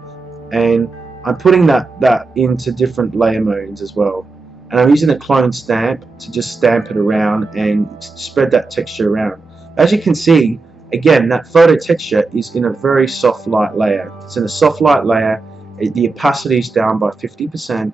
and I'm putting that, that into different layer modes as well. And I'm using a clone stamp to just stamp it around and spread that texture around. As you can see, again, that photo texture is in a very soft light layer. It's in a soft light layer. The opacity is down by 50%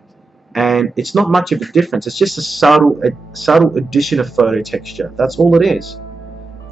and it's not much of a difference. It's just a subtle, a subtle addition of photo texture. That's all it is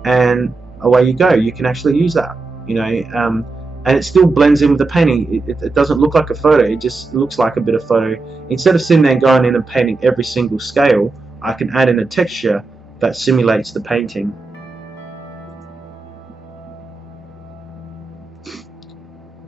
and away you go. You can actually use that, you know, um, and it still blends in with the painting. It, it, doesn't look like a photo. It just looks like a bit of photo. Instead of sitting there going in and painting every single scale, I can add in a texture that simulates the painting.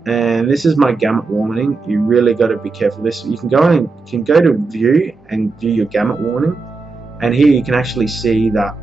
and this is my gamut warning you really got to be careful this you can go and you can go to view and view your gamut warning and here you can actually see that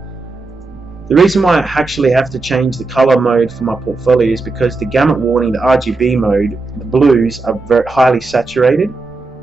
the reason why I actually have to change the color mode for my portfolio is because the gamut warning, the RGB mode, the blues are very highly saturated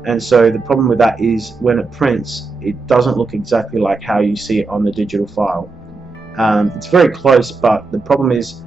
and so the problem with that is when it prints it doesn't look exactly like how you see it on the digital file. Um, it's very close but the problem is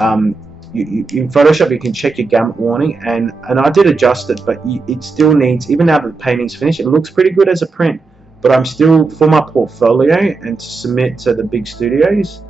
um, you, you, in Photoshop you can check your gamut warning and, and I did adjust it but you, it still needs, even now that the painting's finished, it looks pretty good as a print but I'm still for my portfolio and to submit to the big studios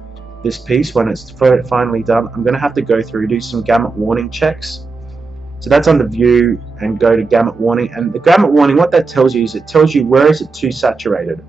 this piece when it's finally done I'm gonna have to go through do some gamut warning checks. So that's under view and go to gamut warning. And the gamut warning what that tells you is it tells you where is it too saturated.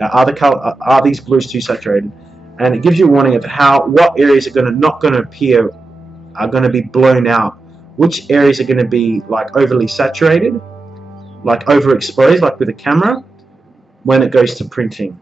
Now are the color uh, are these blues too saturated? And it gives you a warning of how what areas are going to not going to appear are going to be blown out. Which areas are going to be like overly saturated? Like overexposed like with a camera when it goes to printing.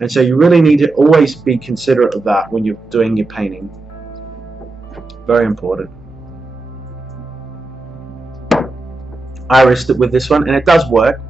And so you really need to always be considerate of that when you're doing your painting. Very important. I risked it with this one, and it does work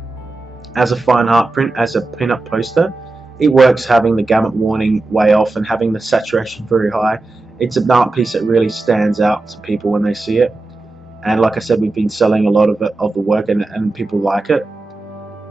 as a fine art print, as a pin-up poster. It works having the gamut warning way off and having the saturation very high. It's an art piece that really stands out to people when they see it. And like I said, we've been selling a lot of it, of the work, and, and people like it.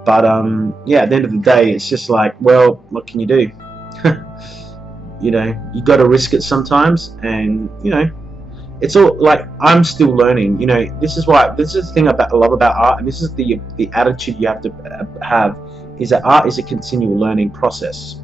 But um, yeah, at the end of the day, it's just like, well, what can you do? you know, you got to risk it sometimes, and you know, it's all like I'm still learning. You know, this is why this is the thing about I love about art, and this is the the attitude you have to have is that art is a continual learning process.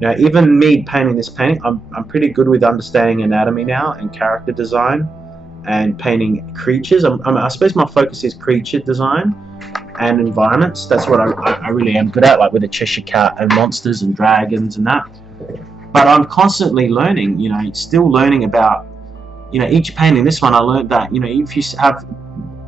You know, even me painting this painting, I'm I'm pretty good with understanding anatomy now and character design, and painting creatures. I'm, I'm, i suppose my focus is creature design and environments. That's what I, I really am good at, like with the Cheshire Cat and monsters and dragons and that. But I'm constantly learning. You know, still learning about you know, each painting, this one I learned that, you know, if you have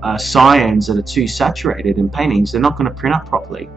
uh, cyans that are too saturated in paintings, they're not going to print up properly.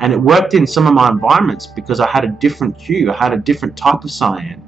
And it worked in some of my environments because I had a different hue, I had a different type of cyan.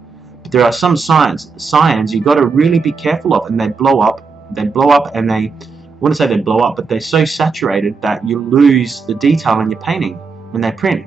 There are some signs cyans you got to really be careful of, and they blow up. They blow up, and they, I wouldn't say they blow up, but they're so saturated that you lose the detail in your painting when they print.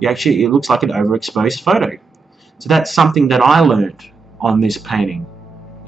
You actually, it looks like an overexposed photo. So that's something that I learned on this painting.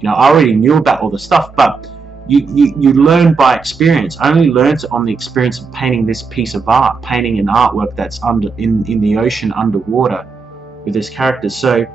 You know, I already knew about all the stuff, but you, you, you learn by experience. I only learned on the experience of painting this piece of art, painting an artwork that's under in, in the ocean underwater with this character. So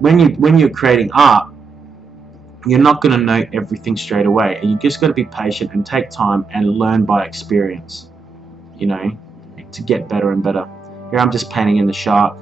when you when you're creating art, you're not going to know everything straight away, and you just got to be patient and take time and learn by experience. You know, to get better and better. Here I'm just painting in the shark,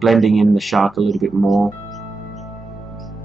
blending in the shark a little bit more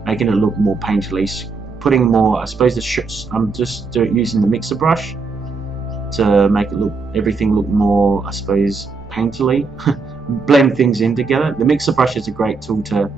making it look more painterly, putting more, I suppose the I'm just using the mixer brush to make it look, everything look more, I suppose, painterly, blend things in together. The mixer brush is a great tool to,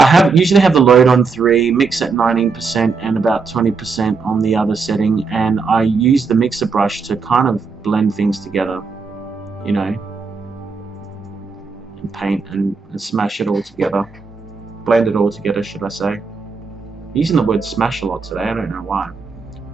I have usually have the load on 3, mix at 19% and about 20% on the other setting, and I use the mixer brush to kind of blend things together, you know, and paint and, and smash it all together blend it all together, should I say. using the word smash a lot today, I don't know why.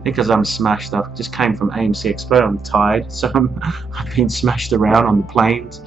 Because I'm smashed up, just came from AMC Expo, I'm tired, so I'm, I've been smashed around on the planes.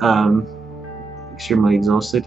Um, extremely exhausted.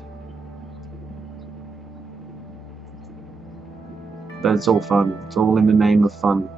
But it's all fun. It's all in the name of fun.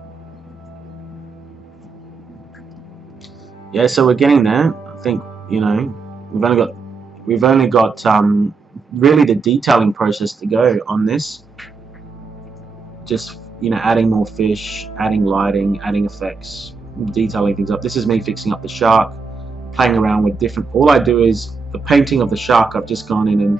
Yeah, so we're getting there. I think, you know, we've only got we've only got um, really the detailing process to go on this. Just you know, adding more fish, adding lighting, adding effects, detailing things up. This is me fixing up the shark, playing around with different. All I do is the painting of the shark. I've just gone in and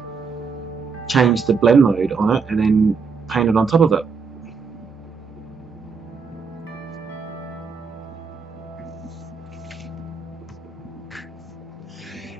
changed the blend mode on it, and then painted on top of it.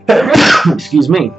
Excuse me.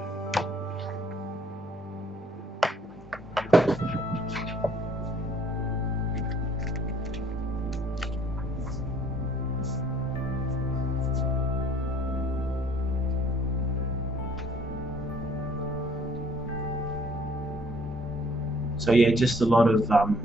So yeah, just a lot of um,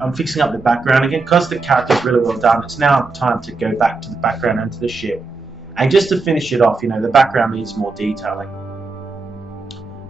I'm fixing up the background again because the character's really well done. It's now time to go back to the background and to the ship. And just to finish it off, you know, the background needs more detailing.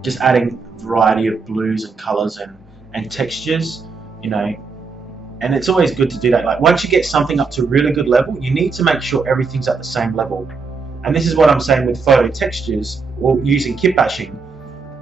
Just adding variety of blues and colors and, and textures, you know, and it's always good to do that. Like once you get something up to a really good level, you need to make sure everything's at the same level. And this is what I'm saying with photo textures or using kit bashing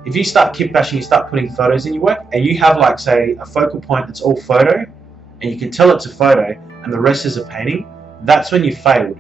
if you start kit bashing, you start putting photos in your work, and you have like say a focal point that's all photo, and you can tell it's a photo, and the rest is a painting, that's when you failed,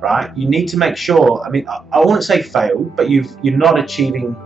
right? You need to make sure. I mean, I, I wouldn't say failed, but you've you're not achieving.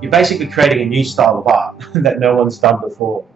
You're basically creating a new style of art that no one's done before.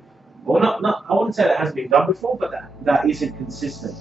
Well, not, not I wouldn't say that hasn't been done before, but that, that isn't consistent.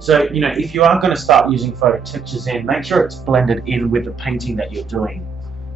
So, you know, if you are going to start using photo textures in, make sure it's blended in with the painting that you're doing.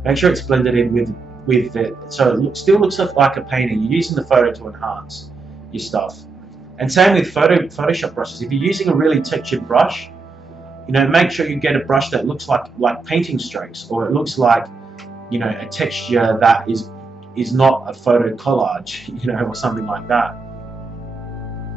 Make sure it's blended in with with it, so it look, still looks like a painting. You're using the photo to enhance your stuff. And same with photo Photoshop brushes. If you're using a really textured brush, you know, make sure you get a brush that looks like like painting strokes, or it looks like, you know, a texture that is is not a photo collage, you know, or something like that.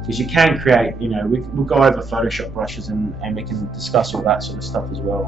because you can create, you know, we, we'll go over Photoshop brushes and, and we can discuss all that sort of stuff as well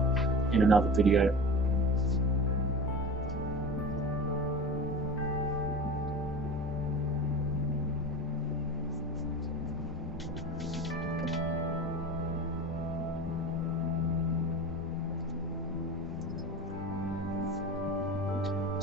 in another video.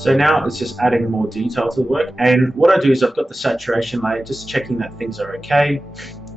So now it's just adding more detail to the work. And what I do is I've got the saturation layer, just checking that things are okay.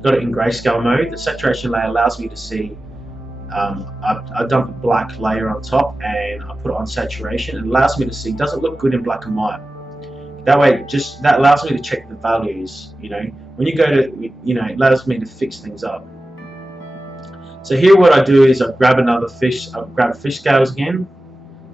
Got it in grayscale mode. The saturation layer allows me to see, um, I, I, dump a black layer on top and I put it on saturation. It allows me to see, does it look good in black and white? That way, just that allows me to check the values, you know. When you go to, you know, it allows me to fix things up. So here what I do is I grab another fish, I grab fish scales again,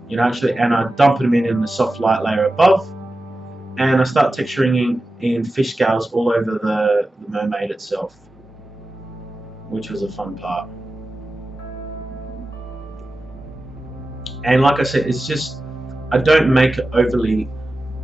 you know actually and I dump them in in the soft light layer above and I start texturing in, in fish scales all over the, the mermaid itself which was a fun part. And like I said it's just I don't make it overly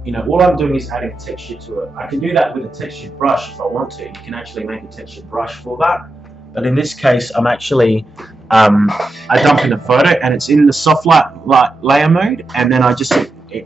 you know all I'm doing is adding texture to it. I can do that with a textured brush if I want to. You can actually make a textured brush for that but in this case I'm actually um, I dump in a photo and it's in the soft light, light layer mode. And then I just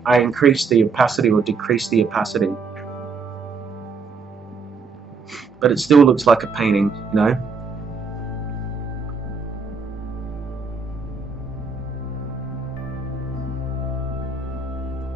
I increase the opacity or decrease the opacity. But it still looks like a painting you know?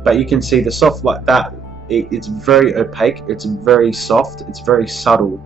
But you can see the soft like that it, it's very opaque. It's very soft. It's very subtle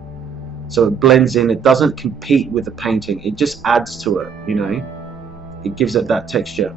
so it blends in. It doesn't compete with the painting. It just adds to it you know? It gives it that texture.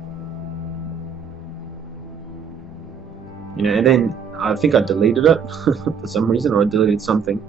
You know and then I think I deleted it for some reason or I deleted something.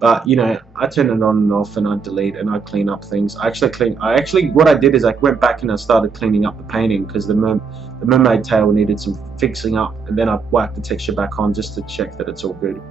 But you know I turn it on and off and I delete and I clean up things. I actually clean I actually what I did is I went back and I started cleaning up the painting because the, mer the mermaid tail needed some fixing up and then I whacked the texture back on just to check that it's all good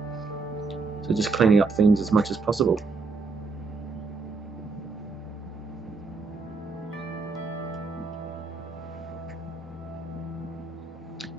so just cleaning up things as much as possible.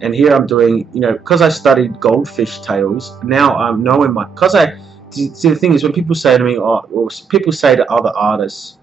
And here I'm doing, you know, because I studied goldfish tails, now I'm knowing my, because I, see the thing is when people say to me, oh, or, or people say to other artists,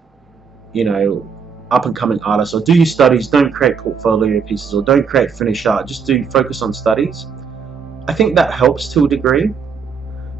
you know, up and coming artists, or do your studies, don't create portfolio pieces, or don't create finished art, just do focus on studies. I think that helps to a degree,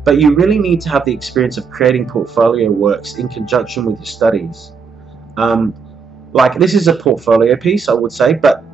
but you really need to have the experience of creating portfolio works in conjunction with your studies. Um, like this is a portfolio piece, I would say, but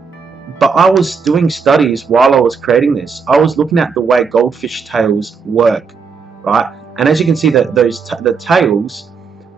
but I was doing studies while I was creating this. I was looking at the way goldfish tails work, right? And as you can see, that those the tails,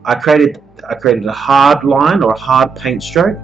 I created I created a hard line or a hard paint stroke,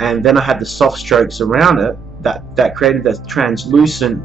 and then I had the soft strokes around it that that created a translucent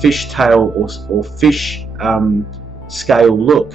fish tail or, or fish um, scale look.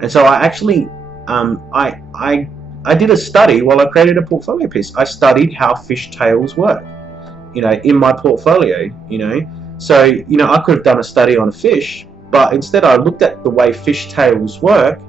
And so I actually, um, I, I, I did a study while I created a portfolio piece. I studied how fish tails work, you know, in my portfolio, you know. So, you know, I could have done a study on a fish, but instead I looked at the way fish tails work,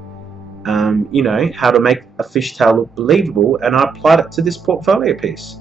um, you know, how to make a fish tail look believable, and I applied it to this portfolio piece.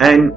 And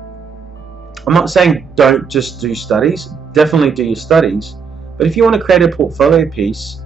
I'm not saying don't just do studies, definitely do your studies, but if you want to create a portfolio piece,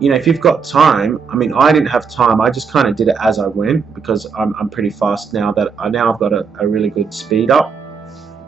you know, if you've got time, I mean, I didn't have time. I just kind of did it as I went because I'm, I'm pretty fast now that I now I've got a, a really good speed up.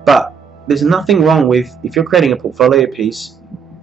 But there's nothing wrong with if you're creating a portfolio piece,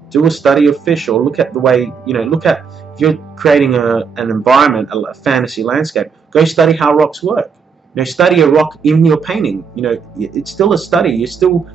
do a study of fish or look at the way you know. Look at if you're creating a, an environment, a, a fantasy landscape. Go study how rocks work. You know, study a rock in your painting. You know, it's still a study. You're still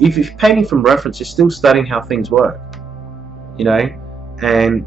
if you're painting from reference, you're still studying how things work. You know, and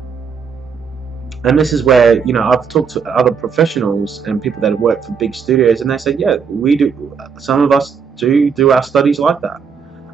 and this is where you know I've talked to other professionals and people that have worked for big studios, and they said, yeah, we do. Some of us do do our studies like that.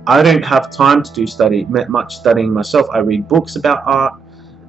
I don't have time to do study much studying myself. I read books about art.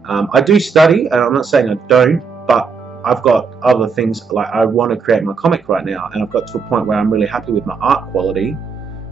Um, I do study, and I'm not saying I don't, but I've got other things like I want to create my comic right now, and I've got to a point where I'm really happy with my art quality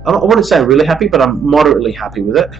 I wouldn't say really happy, but I'm moderately happy with it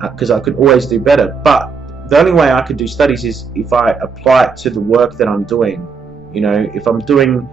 because uh, I could always do better. But the only way I could do studies is if I apply it to the work that I'm doing. You know, if I'm doing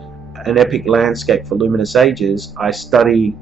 an epic landscape for Luminous Ages, I study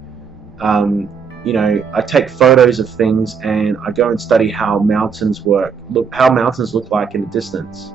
um, you know, I take photos of things and I go and study how mountains work, look how mountains look like in the distance,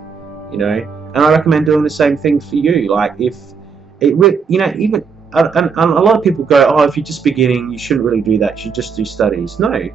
you know. And I recommend doing the same thing for you. Like if it, you know, even and, and a lot of people go, oh, if you're just beginning, you shouldn't really do that. You should just do studies. No,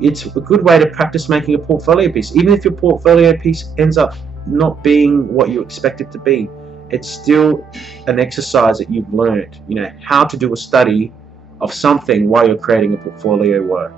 it's a good way to practice making a portfolio piece. Even if your portfolio piece ends up not being what you expect it to be, it's still an exercise that you've learned. You know how to do a study of something while you're creating a portfolio work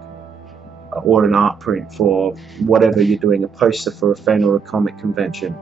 uh, or an art print for whatever you're doing, a poster for a fan or a comic convention.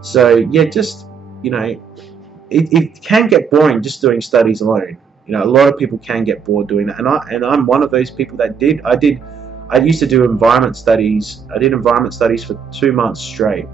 So yeah, just you know, it, it can get boring just doing studies alone. You know, a lot of people can get bored doing that, and I and I'm one of those people that did. I did. I used to do environment studies. I did environment studies for two months straight.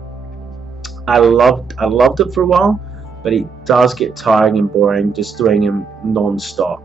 I loved I loved it for a while, but it does get tiring and boring just doing them non-stop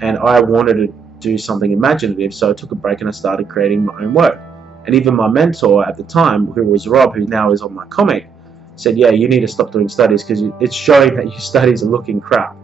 and I wanted to do something imaginative so I took a break and I started creating my own work and even my mentor at the time who was Rob who now is on my comic said yeah you need to stop doing studies because it's showing that your studies are looking crap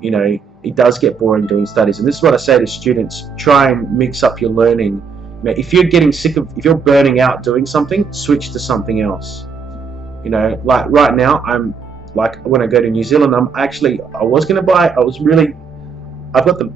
you know it does get boring doing studies and this is what I say to students try and mix up your learning you know, if you're getting sick of if you're burning out doing something switch to something else you know like right now I'm like when I go to New Zealand I'm actually I was gonna buy I was really I've got the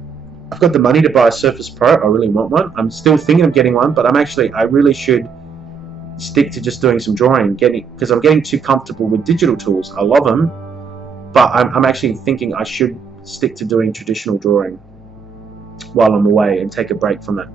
I've got the money to buy a Surface Pro. I really want one. I'm still thinking of getting one, but I'm actually I really should stick to just doing some drawing, getting because I'm getting too comfortable with digital tools. I love them, but I'm, I'm actually thinking I should stick to doing traditional drawing while I'm away and take a break from it.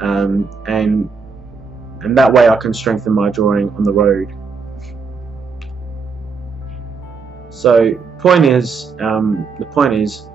Um, and and that way I can strengthen my drawing on the road. So point is, um, the point is,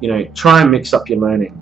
you know try and mix up your learning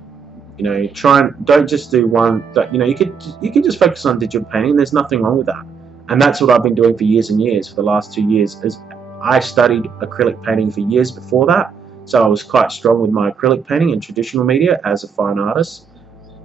you know try and don't just do one that you know you could you can just focus on digital painting there's nothing wrong with that. And that's what I've been doing for years and years for the last two years is I studied acrylic painting for years before that. So I was quite strong with my acrylic painting and traditional media as a fine artist.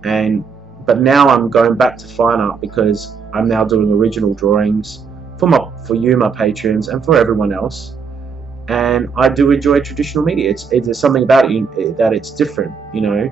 And but now I'm going back to fine art because I'm now doing original drawings for my for you my patrons and for everyone else. And I do enjoy traditional media. It's, it's there's something about it that it's different, you know.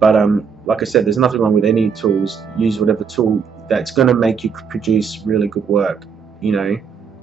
But um, like I said, there's nothing wrong with any tools. Use whatever tool that's going to make you produce really good work, you know,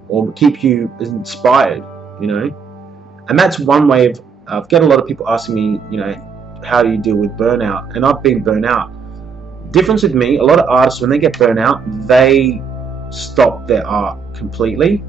or keep you inspired, you know. And that's one way of. I've got a lot of people asking me, you know, how do you deal with burnout? And I've been burnt out. Difference with me, a lot of artists when they get burnt out, they stop their art completely.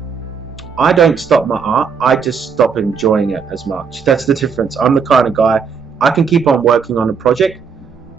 I don't stop my art, I just stop enjoying it as much. That's the difference. I'm the kind of guy, I can keep on working on a project.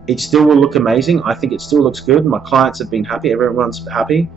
It still will look amazing. I think it still looks good. My clients have been happy, everyone's happy,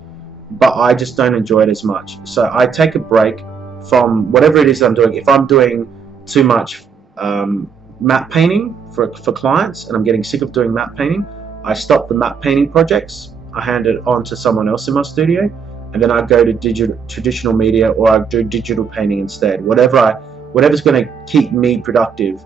but I just don't enjoy it as much. So I take a break from whatever it is I'm doing. If I'm doing too much um, matte painting for, for clients and I'm getting sick of doing matte painting, I stop the matte painting projects I hand it on to someone else in my studio, and then I go to digital traditional media or I do digital painting instead. Whatever I, whatever's going to keep me productive.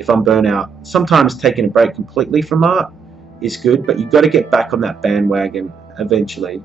If I'm burnt out, sometimes taking a break completely from art is good, but you've got to get back on that bandwagon eventually.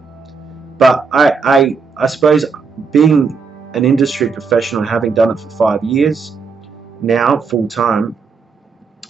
But I, I, I suppose being an industry professional, and having done it for five years now, full time,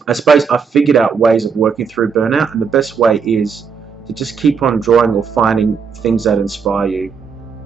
I suppose I figured out ways of working through burnout, and the best way is to just keep on drawing or finding things that inspire you.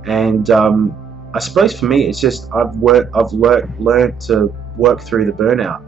And um, I suppose for me, it's just I've worked, I've learned, learned to work through the burnout.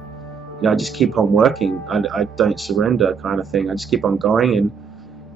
You know, I just keep on working. I, I don't surrender, kind of thing. I just keep on going, and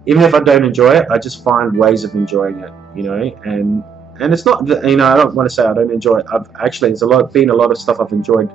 even if I don't enjoy it, I just find ways of enjoying it. You know, and and it's not that you know I don't want to say I don't enjoy it. I've actually there's a lot been a lot of stuff I've enjoyed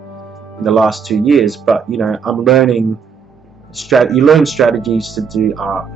in the last two years, but you know I'm learning. Strat- you learn strategies to do art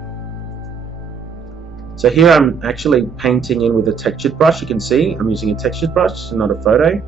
so here I'm actually painting in with a textured brush. You can see I'm using a textured brush, not a photo.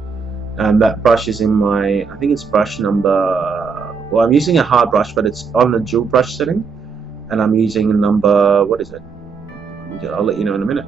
And that brush is in my, I think it's brush number, well I'm using a hard brush but it's on the dual brush setting. And I'm using a number, what is it? I'll let you know in a minute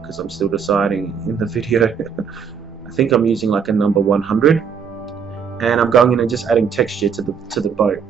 because I'm still deciding in the video. I think I'm using like a number 100 and I'm going in and just adding texture to the to the boat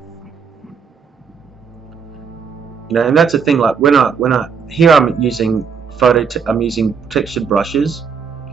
you know and that's the thing like when I when I here I'm using photo I'm using textured brushes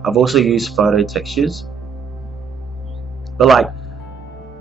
I've also used photo textures But like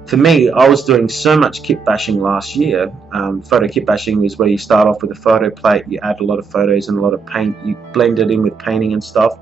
for me, I was doing so much kit bashing last year. Um, photo kit bashing is where you start off with a photo plate, you add a lot of photos and a lot of paint, you blend it in with painting and stuff.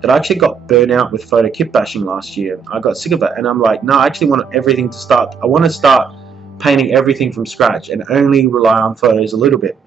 That I actually got burnt out with photo kit bashing last year. I got sick of it, and I'm like, no, I actually want everything to start. I want to start painting everything from scratch and only rely on photos a little bit.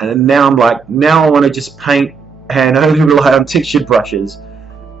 And now I'm like, now I want to just paint and only rely on textured brushes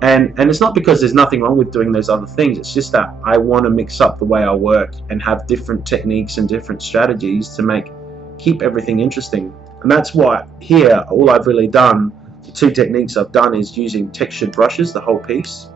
and and it's not because there's nothing wrong with doing those other things. It's just that I want to mix up the way I work and have different techniques and different strategies to make keep everything interesting. And that's why here all I've really done the two techniques I've done is using textured brushes the whole piece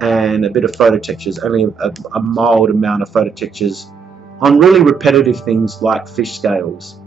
and a bit of photo textures only a, a mild amount of photo textures on really repetitive things like fish scales.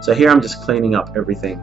So here I'm just cleaning up everything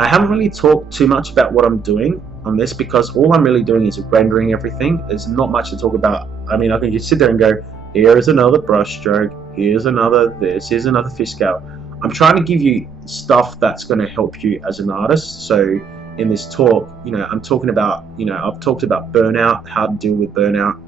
I haven't really talked too much about what I'm doing on this because all I'm really doing is rendering everything. There's not much to talk about. I mean, I can just sit there and go, here is another brush stroke, here's another this, here's another fish scale. I'm trying to give you stuff that's going to help you as an artist. So in this talk, you know, I'm talking about, you know, I've talked about burnout, how to deal with burnout,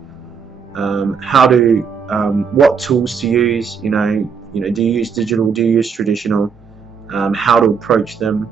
um, how to, um, what tools to use, you know, you know, do you use digital, do you use traditional, um, how to approach them,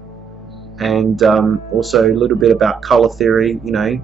and um, also a little bit about color theory. You know,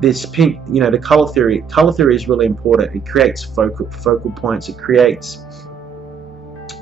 this pink, you know, the color theory. Color theory is really important. It creates focal focal points. It creates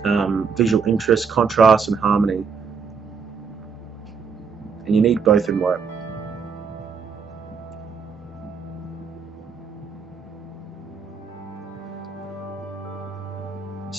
um, visual interest, contrast, and harmony. And you need both in work.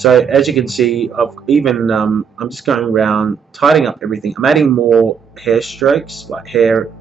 So as you can see, I've even um, I'm just going around tidying up everything. I'm adding more hair strokes, like hair,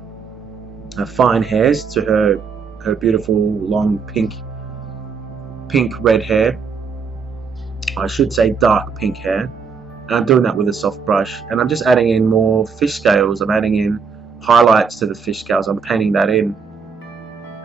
uh, fine hairs to her her beautiful long pink pink red hair. I should say dark pink hair. And I'm doing that with a soft brush. And I'm just adding in more fish scales. I'm adding in highlights to the fish scales. I'm painting that in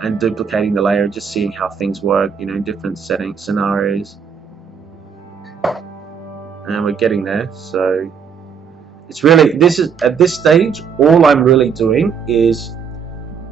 and duplicating the layer, just seeing how things work, you know, in different settings, scenarios and we're getting there. So it's really this is at this stage all I'm really doing is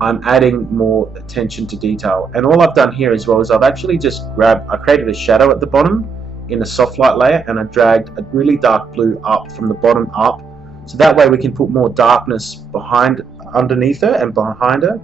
I'm adding more attention to detail. And all I've done here as well is I've actually just grabbed I created a shadow at the bottom in a soft light layer and I dragged a really dark blue up from the bottom up. So that way we can put more darkness behind underneath her and behind her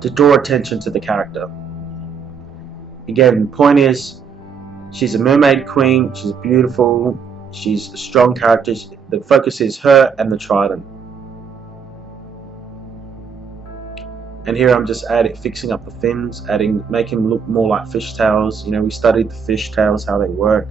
to draw attention to the character. Again the point is She's a mermaid queen. She's beautiful. She's a strong character. The focus is her and the trident. And here I'm just adding, fixing up the fins, adding, making them look more like fish tails. You know, we studied the fish tails, how they work.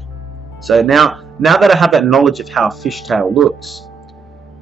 So now, now that I have that knowledge of how a fish tail looks,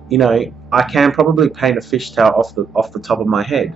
you know, I can probably paint a fish tail off the off the top of my head.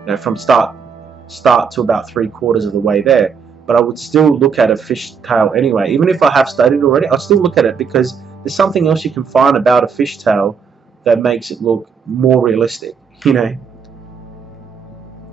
You know, from start start to about three quarters of the way there but I would still look at a fish tail anyway. Even if I have studied already, I'll still look at it because there's something else you can find about a fish tail that makes it look more realistic, you know.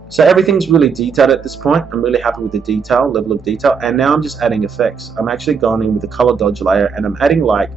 So everything's really detailed at this point. I'm really happy with the detail, level of detail, and now I'm just adding effects. I'm actually going in with the color dodge layer and I'm adding like,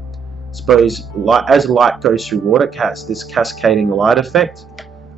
suppose light, as light goes through water, cats this cascading light effect.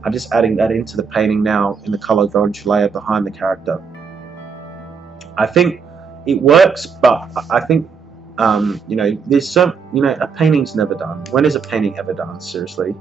I'm just adding that into the painting now in the color dodge layer behind the character. I think it works, but I think um, you know there's some you know a painting's never done. When is a painting ever done? Seriously.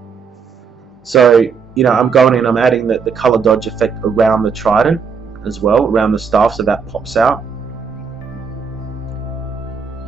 So you know I'm going in, I'm adding the, the color dodge effect around the trident as well, around the staff, so that pops out.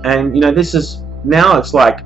And you know this is now it's like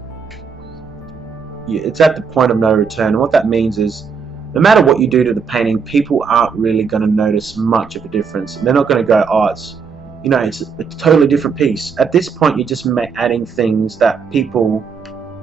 it's at the point of no return. And what that means is no matter what you do to the painting, people aren't really going to notice much of a difference. They're not going to go, oh, it's you know, it's a totally different piece. At this point, you're just adding things that people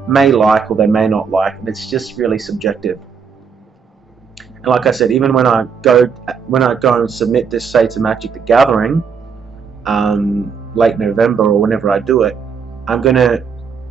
may like or they may not like, and it's just really subjective. And like I said, even when I go when I go and submit this, say to Magic the Gathering, um, late November or whenever I do it, I'm gonna,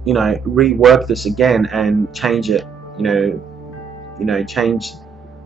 you know, rework this again and change it. You know, you know, change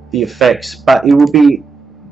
the effects, but it will be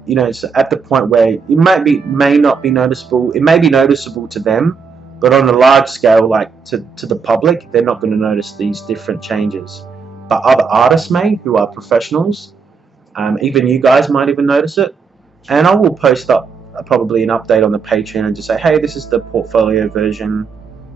you know, it's at the point where it might be may not be noticeable. It may be noticeable to them, but on a large scale, like to, to the public, they're not going to notice these different changes. But other artists may, who are professionals, um, even you guys might even notice it. and I will post up uh, probably an update on the Patreon and just say, hey, this is the portfolio version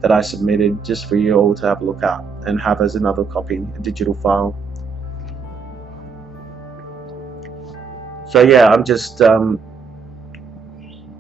that I submitted just for you all to have a look at and have as another copy, a digital file. So yeah, I'm just um,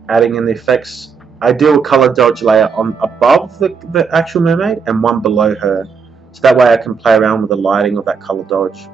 adding in the effects. I do a color dodge layer on above the, the actual mermaid and one below her. So that way I can play around with the lighting of that color dodge.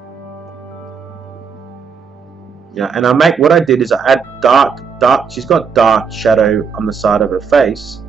Yeah, and I make what I did is I add dark, dark. She's got dark shadow on the side of her face,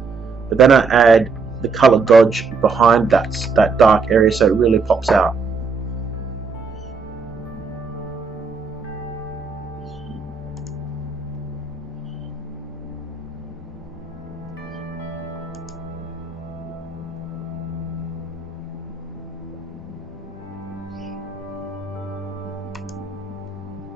but then I add the color dodge behind that that dark area so it really pops out.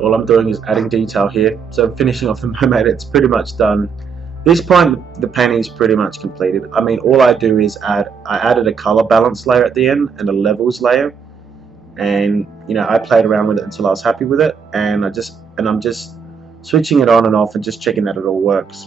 All I'm doing is adding detail here. So I'm finishing off the mermaid it's pretty much done. This point the painting is pretty much completed. I mean all I do is add I added a color balance layer at the end and a levels layer. And you know I played around with it until I was happy with it. And I just and I'm just switching it on and off and just checking that it all works.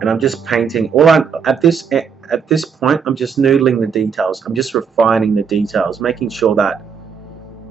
And I'm just painting all I at this at this point I'm just noodling the details. I'm just refining the details making sure that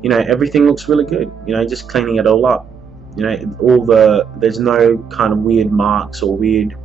you know everything looks really good you know just cleaning it all up. You know all the there's no kind of weird marks or weird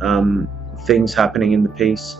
um, things happening in the piece.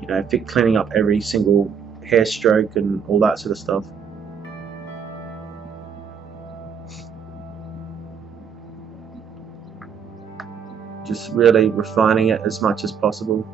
You know cleaning up every single hair stroke and all that sort of stuff. Just really refining it as much as possible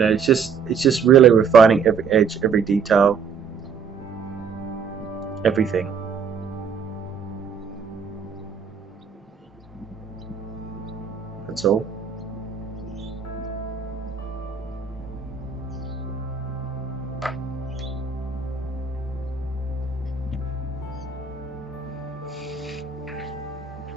know it's just it's just really refining every edge every detail. Everything. That's all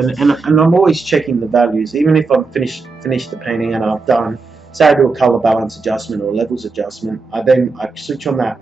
and, and, and I'm always checking the values. Even if I've finished finished the painting and I've done say I do a color balance adjustment or levels adjustment I then I switch on that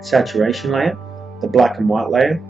saturation layer the black and white layer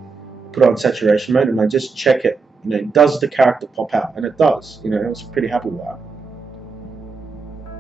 put on saturation mode and I just check it. You know does the character pop out? And it does. You know I was pretty happy with that.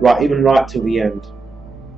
Right even right till the end.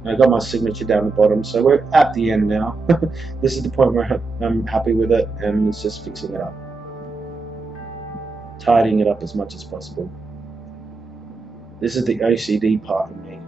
I got my signature down the bottom so we're at the end now. This is the point where I'm happy with it and it's just fixing it up tidying it up as much as possible. This is the OCD part of me.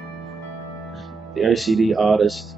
The OCD artist.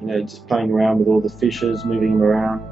You know, just playing around with all the fishes, moving them around.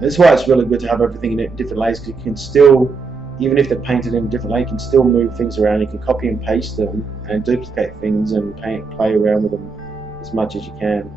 That's why it's really good to have everything in different layers because you can still, even if they're painted in a different layer, you can still move things around. You can copy and paste them and duplicate things and paint, play around with them as much as you can.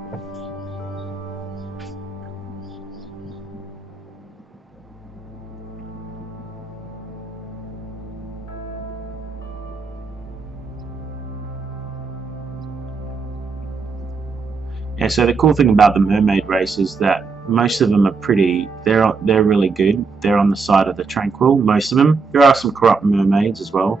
So the cool thing about the mermaid race is that most of them are pretty. They're they're really good. They're on the side of the tranquil. Most of them. There are some corrupt mermaids as well,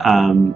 um,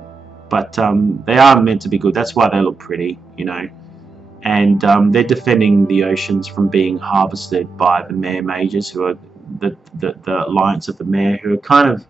but um, they are meant to be good. That's why they look pretty, you know. And um, they're defending the oceans from being harvested by the mare mages, who are the, the the alliance of the mare, who are kind of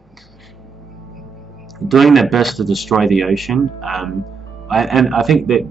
doing their best to destroy the ocean. Um, I, and I think that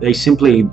they simply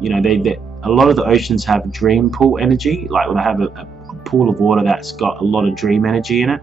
you know, they, they a lot of the oceans have dream pool energy, like when they have a, a pool of water that's got a lot of dream energy in it,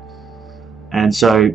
and so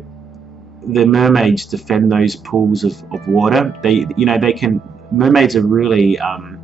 the mermaids defend those pools of, of water. They, you know, they can mermaids are really um,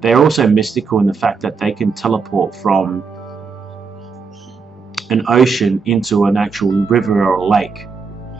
they're also mystical in the fact that they can teleport from an ocean into an actual river or a lake.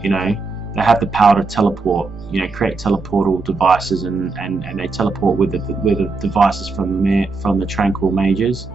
You know, they have the power to teleport. You know, create teleportal devices, and, and, and they teleport with the with the devices from the from the tranquil mages,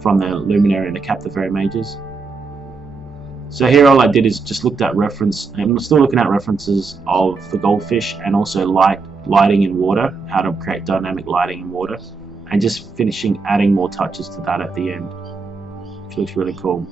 from the luminary and the captivary mages. So here all I did is just looked at reference, I'm still looking at references of the goldfish and also light lighting in water, how to create dynamic lighting in water, and just finishing adding more touches to that at the end, which looks really cool.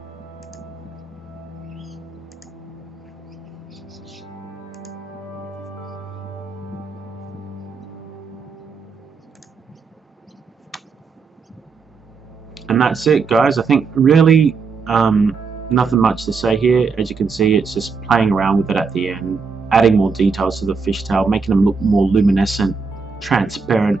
And that's it guys. I think really um, nothing much to say here. As you can see it's just playing around with it at the end adding more details to the fishtail making them look more luminescent transparent.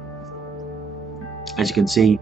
As you can see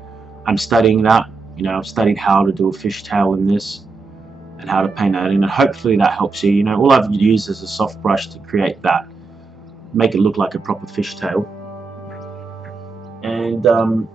I'm studying that. You know I've studied how to do a fishtail in this and how to paint that in and hopefully that helps you. You know all I've used is a soft brush to create that make it look like a proper fishtail and um,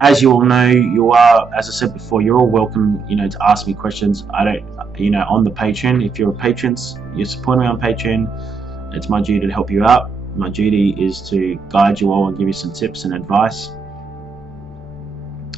as you all know, you are, as I said before, you're all welcome, you know, to ask me questions. I don't, you know, on the Patreon. If you're a patron, you're supporting me on Patreon. It's my duty to help you out. My duty is to guide you all and give you some tips and advice.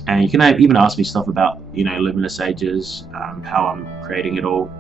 And you can even ask me stuff about, you know, Luminous Ages, um, how I'm creating it all,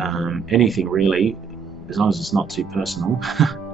um, anything really, as long as it's not too personal.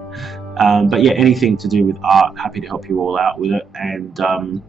Um, but yeah, anything to do with art, happy to help you all out with it. And um,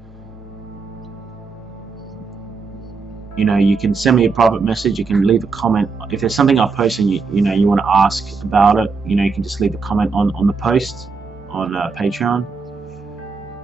you know, you can send me a private message. You can leave a comment if there's something I post and you you know you want to ask about it. You know, you can just leave a comment on on the post on uh, Patreon.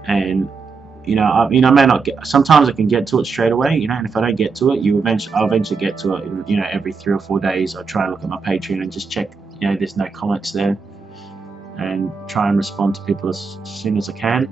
And you know, I mean, I may not get. Sometimes I can get to it straight away. You know, and if I don't get to it, you eventually, I'll eventually get to it. You know, every three or four days, I try and look at my Patreon and just check. You know, there's no comments there and try and respond to people as soon as I can.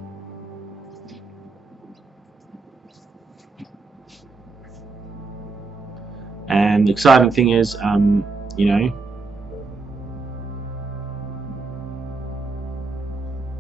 And the exciting thing is, um, you know,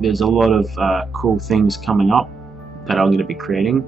there's a lot of uh, cool things coming up that I'm going to be creating.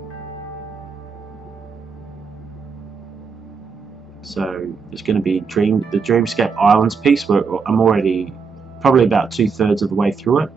So there's going to be Dream the Dreamscape Islands piece where I'm already probably about two-thirds of the way through it.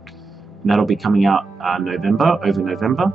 And that'll be coming out uh, November, over November.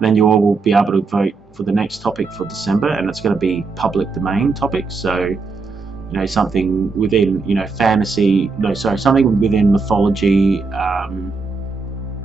Then you all will be able to vote for the next topic for December, and it's going to be public domain topics. So, you know, something within, you know, fantasy, no, sorry, something within mythology um,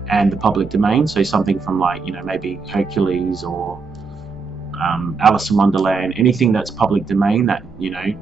and the public domain. So something from like, you know, maybe Hercules or um, Alice in Wonderland, anything that's public domain that, you know,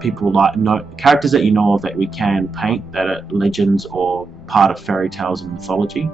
people like know characters that you know of that we can paint that are legends or part of fairy tales and mythology.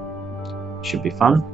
Should be fun.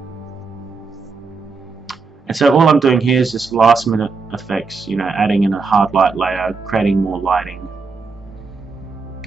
And so all I'm doing here is just last minute effects, you know, adding in a hard light layer, creating more lighting.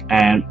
And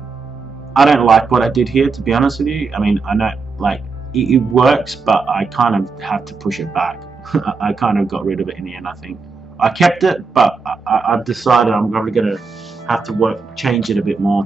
I don't like what I did here, to be honest with you. I mean, I know, like, it, it works, but I kind of have to push it back. I kind of got rid of it in the end, I think. I kept it, but I, have decided I'm probably going to have to work, change it a bit more.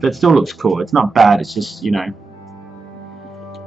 But it still looks cool. It's not bad. It's just, you know,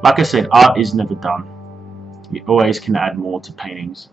like I said, art is never done. You always can add more to paintings.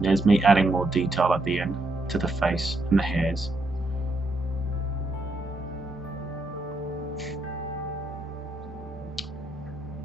There's me adding more detail at the end to the face and the hairs.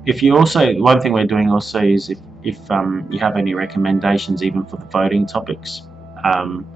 if you also one thing we're doing also is if if um, you have any recommendations even for the voting topics um,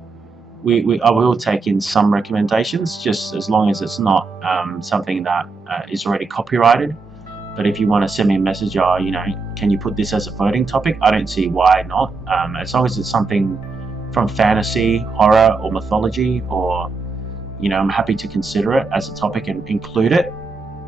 we, we, I will take in some recommendations just as long as it's not um, something that uh, is already copyrighted. But if you want to send me a message or you know can you put this as a voting topic? I don't see why not. Um, as long as it's something from fantasy horror or mythology or you know I'm happy to consider it as a topic and include it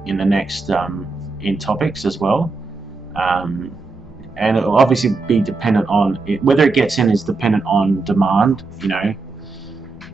in the next um, in topics as well. Um, and it'll obviously be dependent on it, whether it gets in is dependent on demand, you know,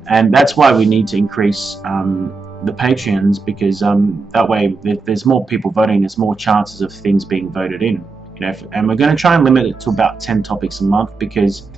and that's why we need to increase um, the Patreons because um, that way there's more people voting, there's more chances of things being voted in, you know, and we're going to try and limit it to about 10 topics a month because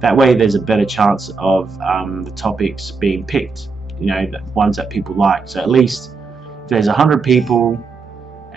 that way there's a better chance of um, the topics being picked, you know, the ones that people like. So at least if there's 100 people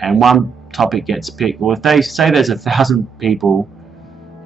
and one topic gets picked, well, if they say there's a thousand people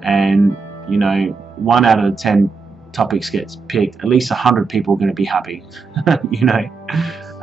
and you know one out of the ten topics gets picked, at least a hundred people are going to be happy. you know,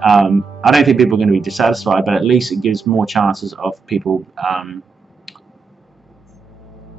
um, I don't think people are going to be dissatisfied, but at least it gives more chances of people um,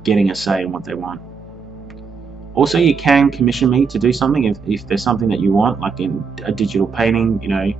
getting a say in what they want. Also, you can commission me to do something if, if there's something that you want, like in a digital painting. You know,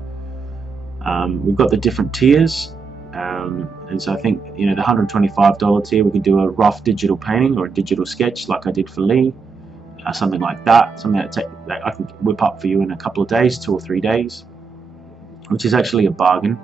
um, we've got the different tiers um, and so I think you know the $125 tier we can do a rough digital painting or a digital sketch like I did for Lee uh, something like that something that, take, that I can whip up for you in a couple of days two or three days which is actually a bargain.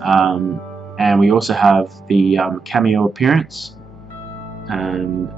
Um, and we also have the um, cameo appearance. And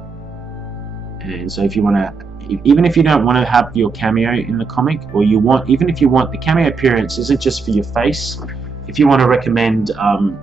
and so if you want to even if you don't want to have your cameo in the comic or you want even if you want the cameo appearance isn't just for your face? If you want to recommend um,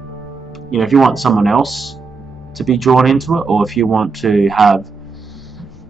you know if you want someone else to be drawn into it or if you want to have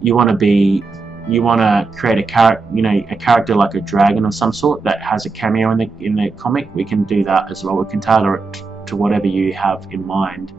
you want to be you want to create a character you know a character like a dragon of some sort that has a cameo in the in the comic we can do that as well. We can tailor it to whatever you have in mind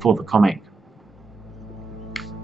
for the comic.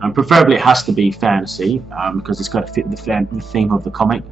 And preferably it has to be fantasy um, because it's got to fit the, fan, the theme of the comic.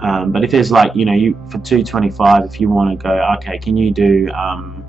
Um, but if there's like you know you for 225 if you want to go okay can you do um,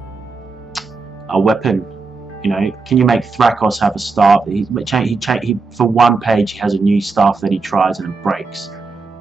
a weapon. You know, can you make Thrakos have a staff? He, he, he, for one page, he has a new staff that he tries and it breaks.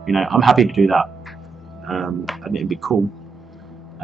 You know, I'm happy to do that. Um, I think it'd be cool.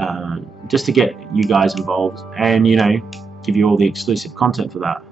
Uh, just to get you guys involved and, you know, give you all the exclusive content for that.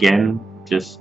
Again just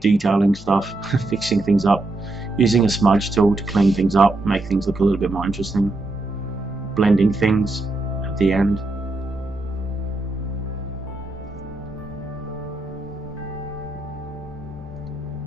detailing stuff fixing things up using a smudge tool to clean things up make things look a little bit more interesting blending things at the end.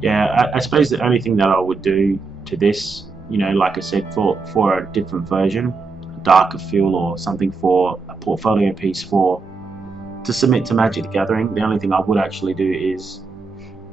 Yeah I, I suppose the only thing that I would do to this you know like I said for for a different version a darker feel or something for a portfolio piece for to submit to Magic the Gathering, the only thing I would actually do is,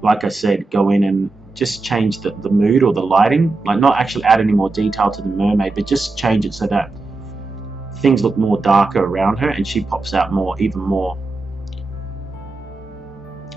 like I said, go in and just change the, the mood or the lighting. Like not actually add any more detail to the mermaid, but just change it so that things look more darker around her and she pops out more, even more.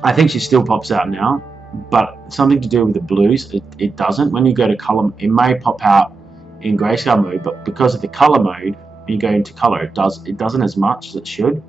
I think she still pops out now, but something to do with the blues, it, it doesn't. When you go to color, it may pop out in grayscale mode, but because of the color mode, when you go into color, it does it doesn't as much as it should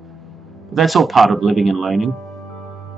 that's all part of living and learning.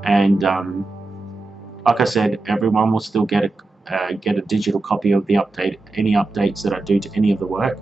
And um, like I said, everyone will still get a uh, get a digital copy of the update, any updates that I do to any of the work.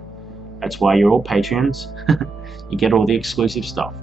That's why you're all Patreons. you get all the exclusive stuff.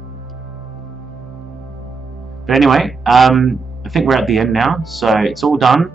But anyway, um, I think we're at the end now, so it's all done.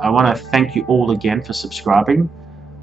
I want to thank you all again for subscribing.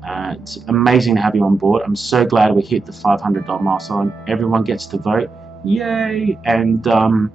Uh, it's amazing to have you on board. I'm so glad we hit the $500 milestone. Everyone gets to vote yay! And um,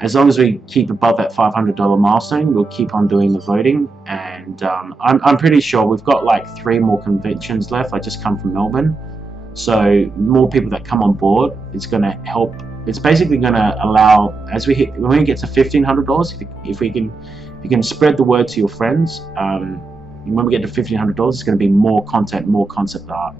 as long as we keep above that $500 milestone, we'll keep on doing the voting. And um, I'm, I'm pretty sure we've got like three more conventions left. I just come from Melbourne. So more people that come on board, it's going to help. It's basically going to allow, as we hit, when we get to $1,500, if, if we can if you can spread the word to your friends, um, when we get to $1,500, it's going to be more content, more concept art,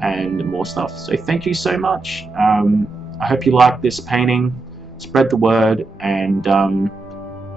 and more stuff. So thank you so much. Um, I hope you like this painting. Spread the word, and um,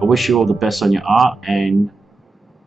I wish you all the best on your art. And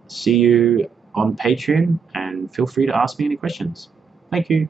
see you on Patreon. And feel free to ask me any questions. Thank you.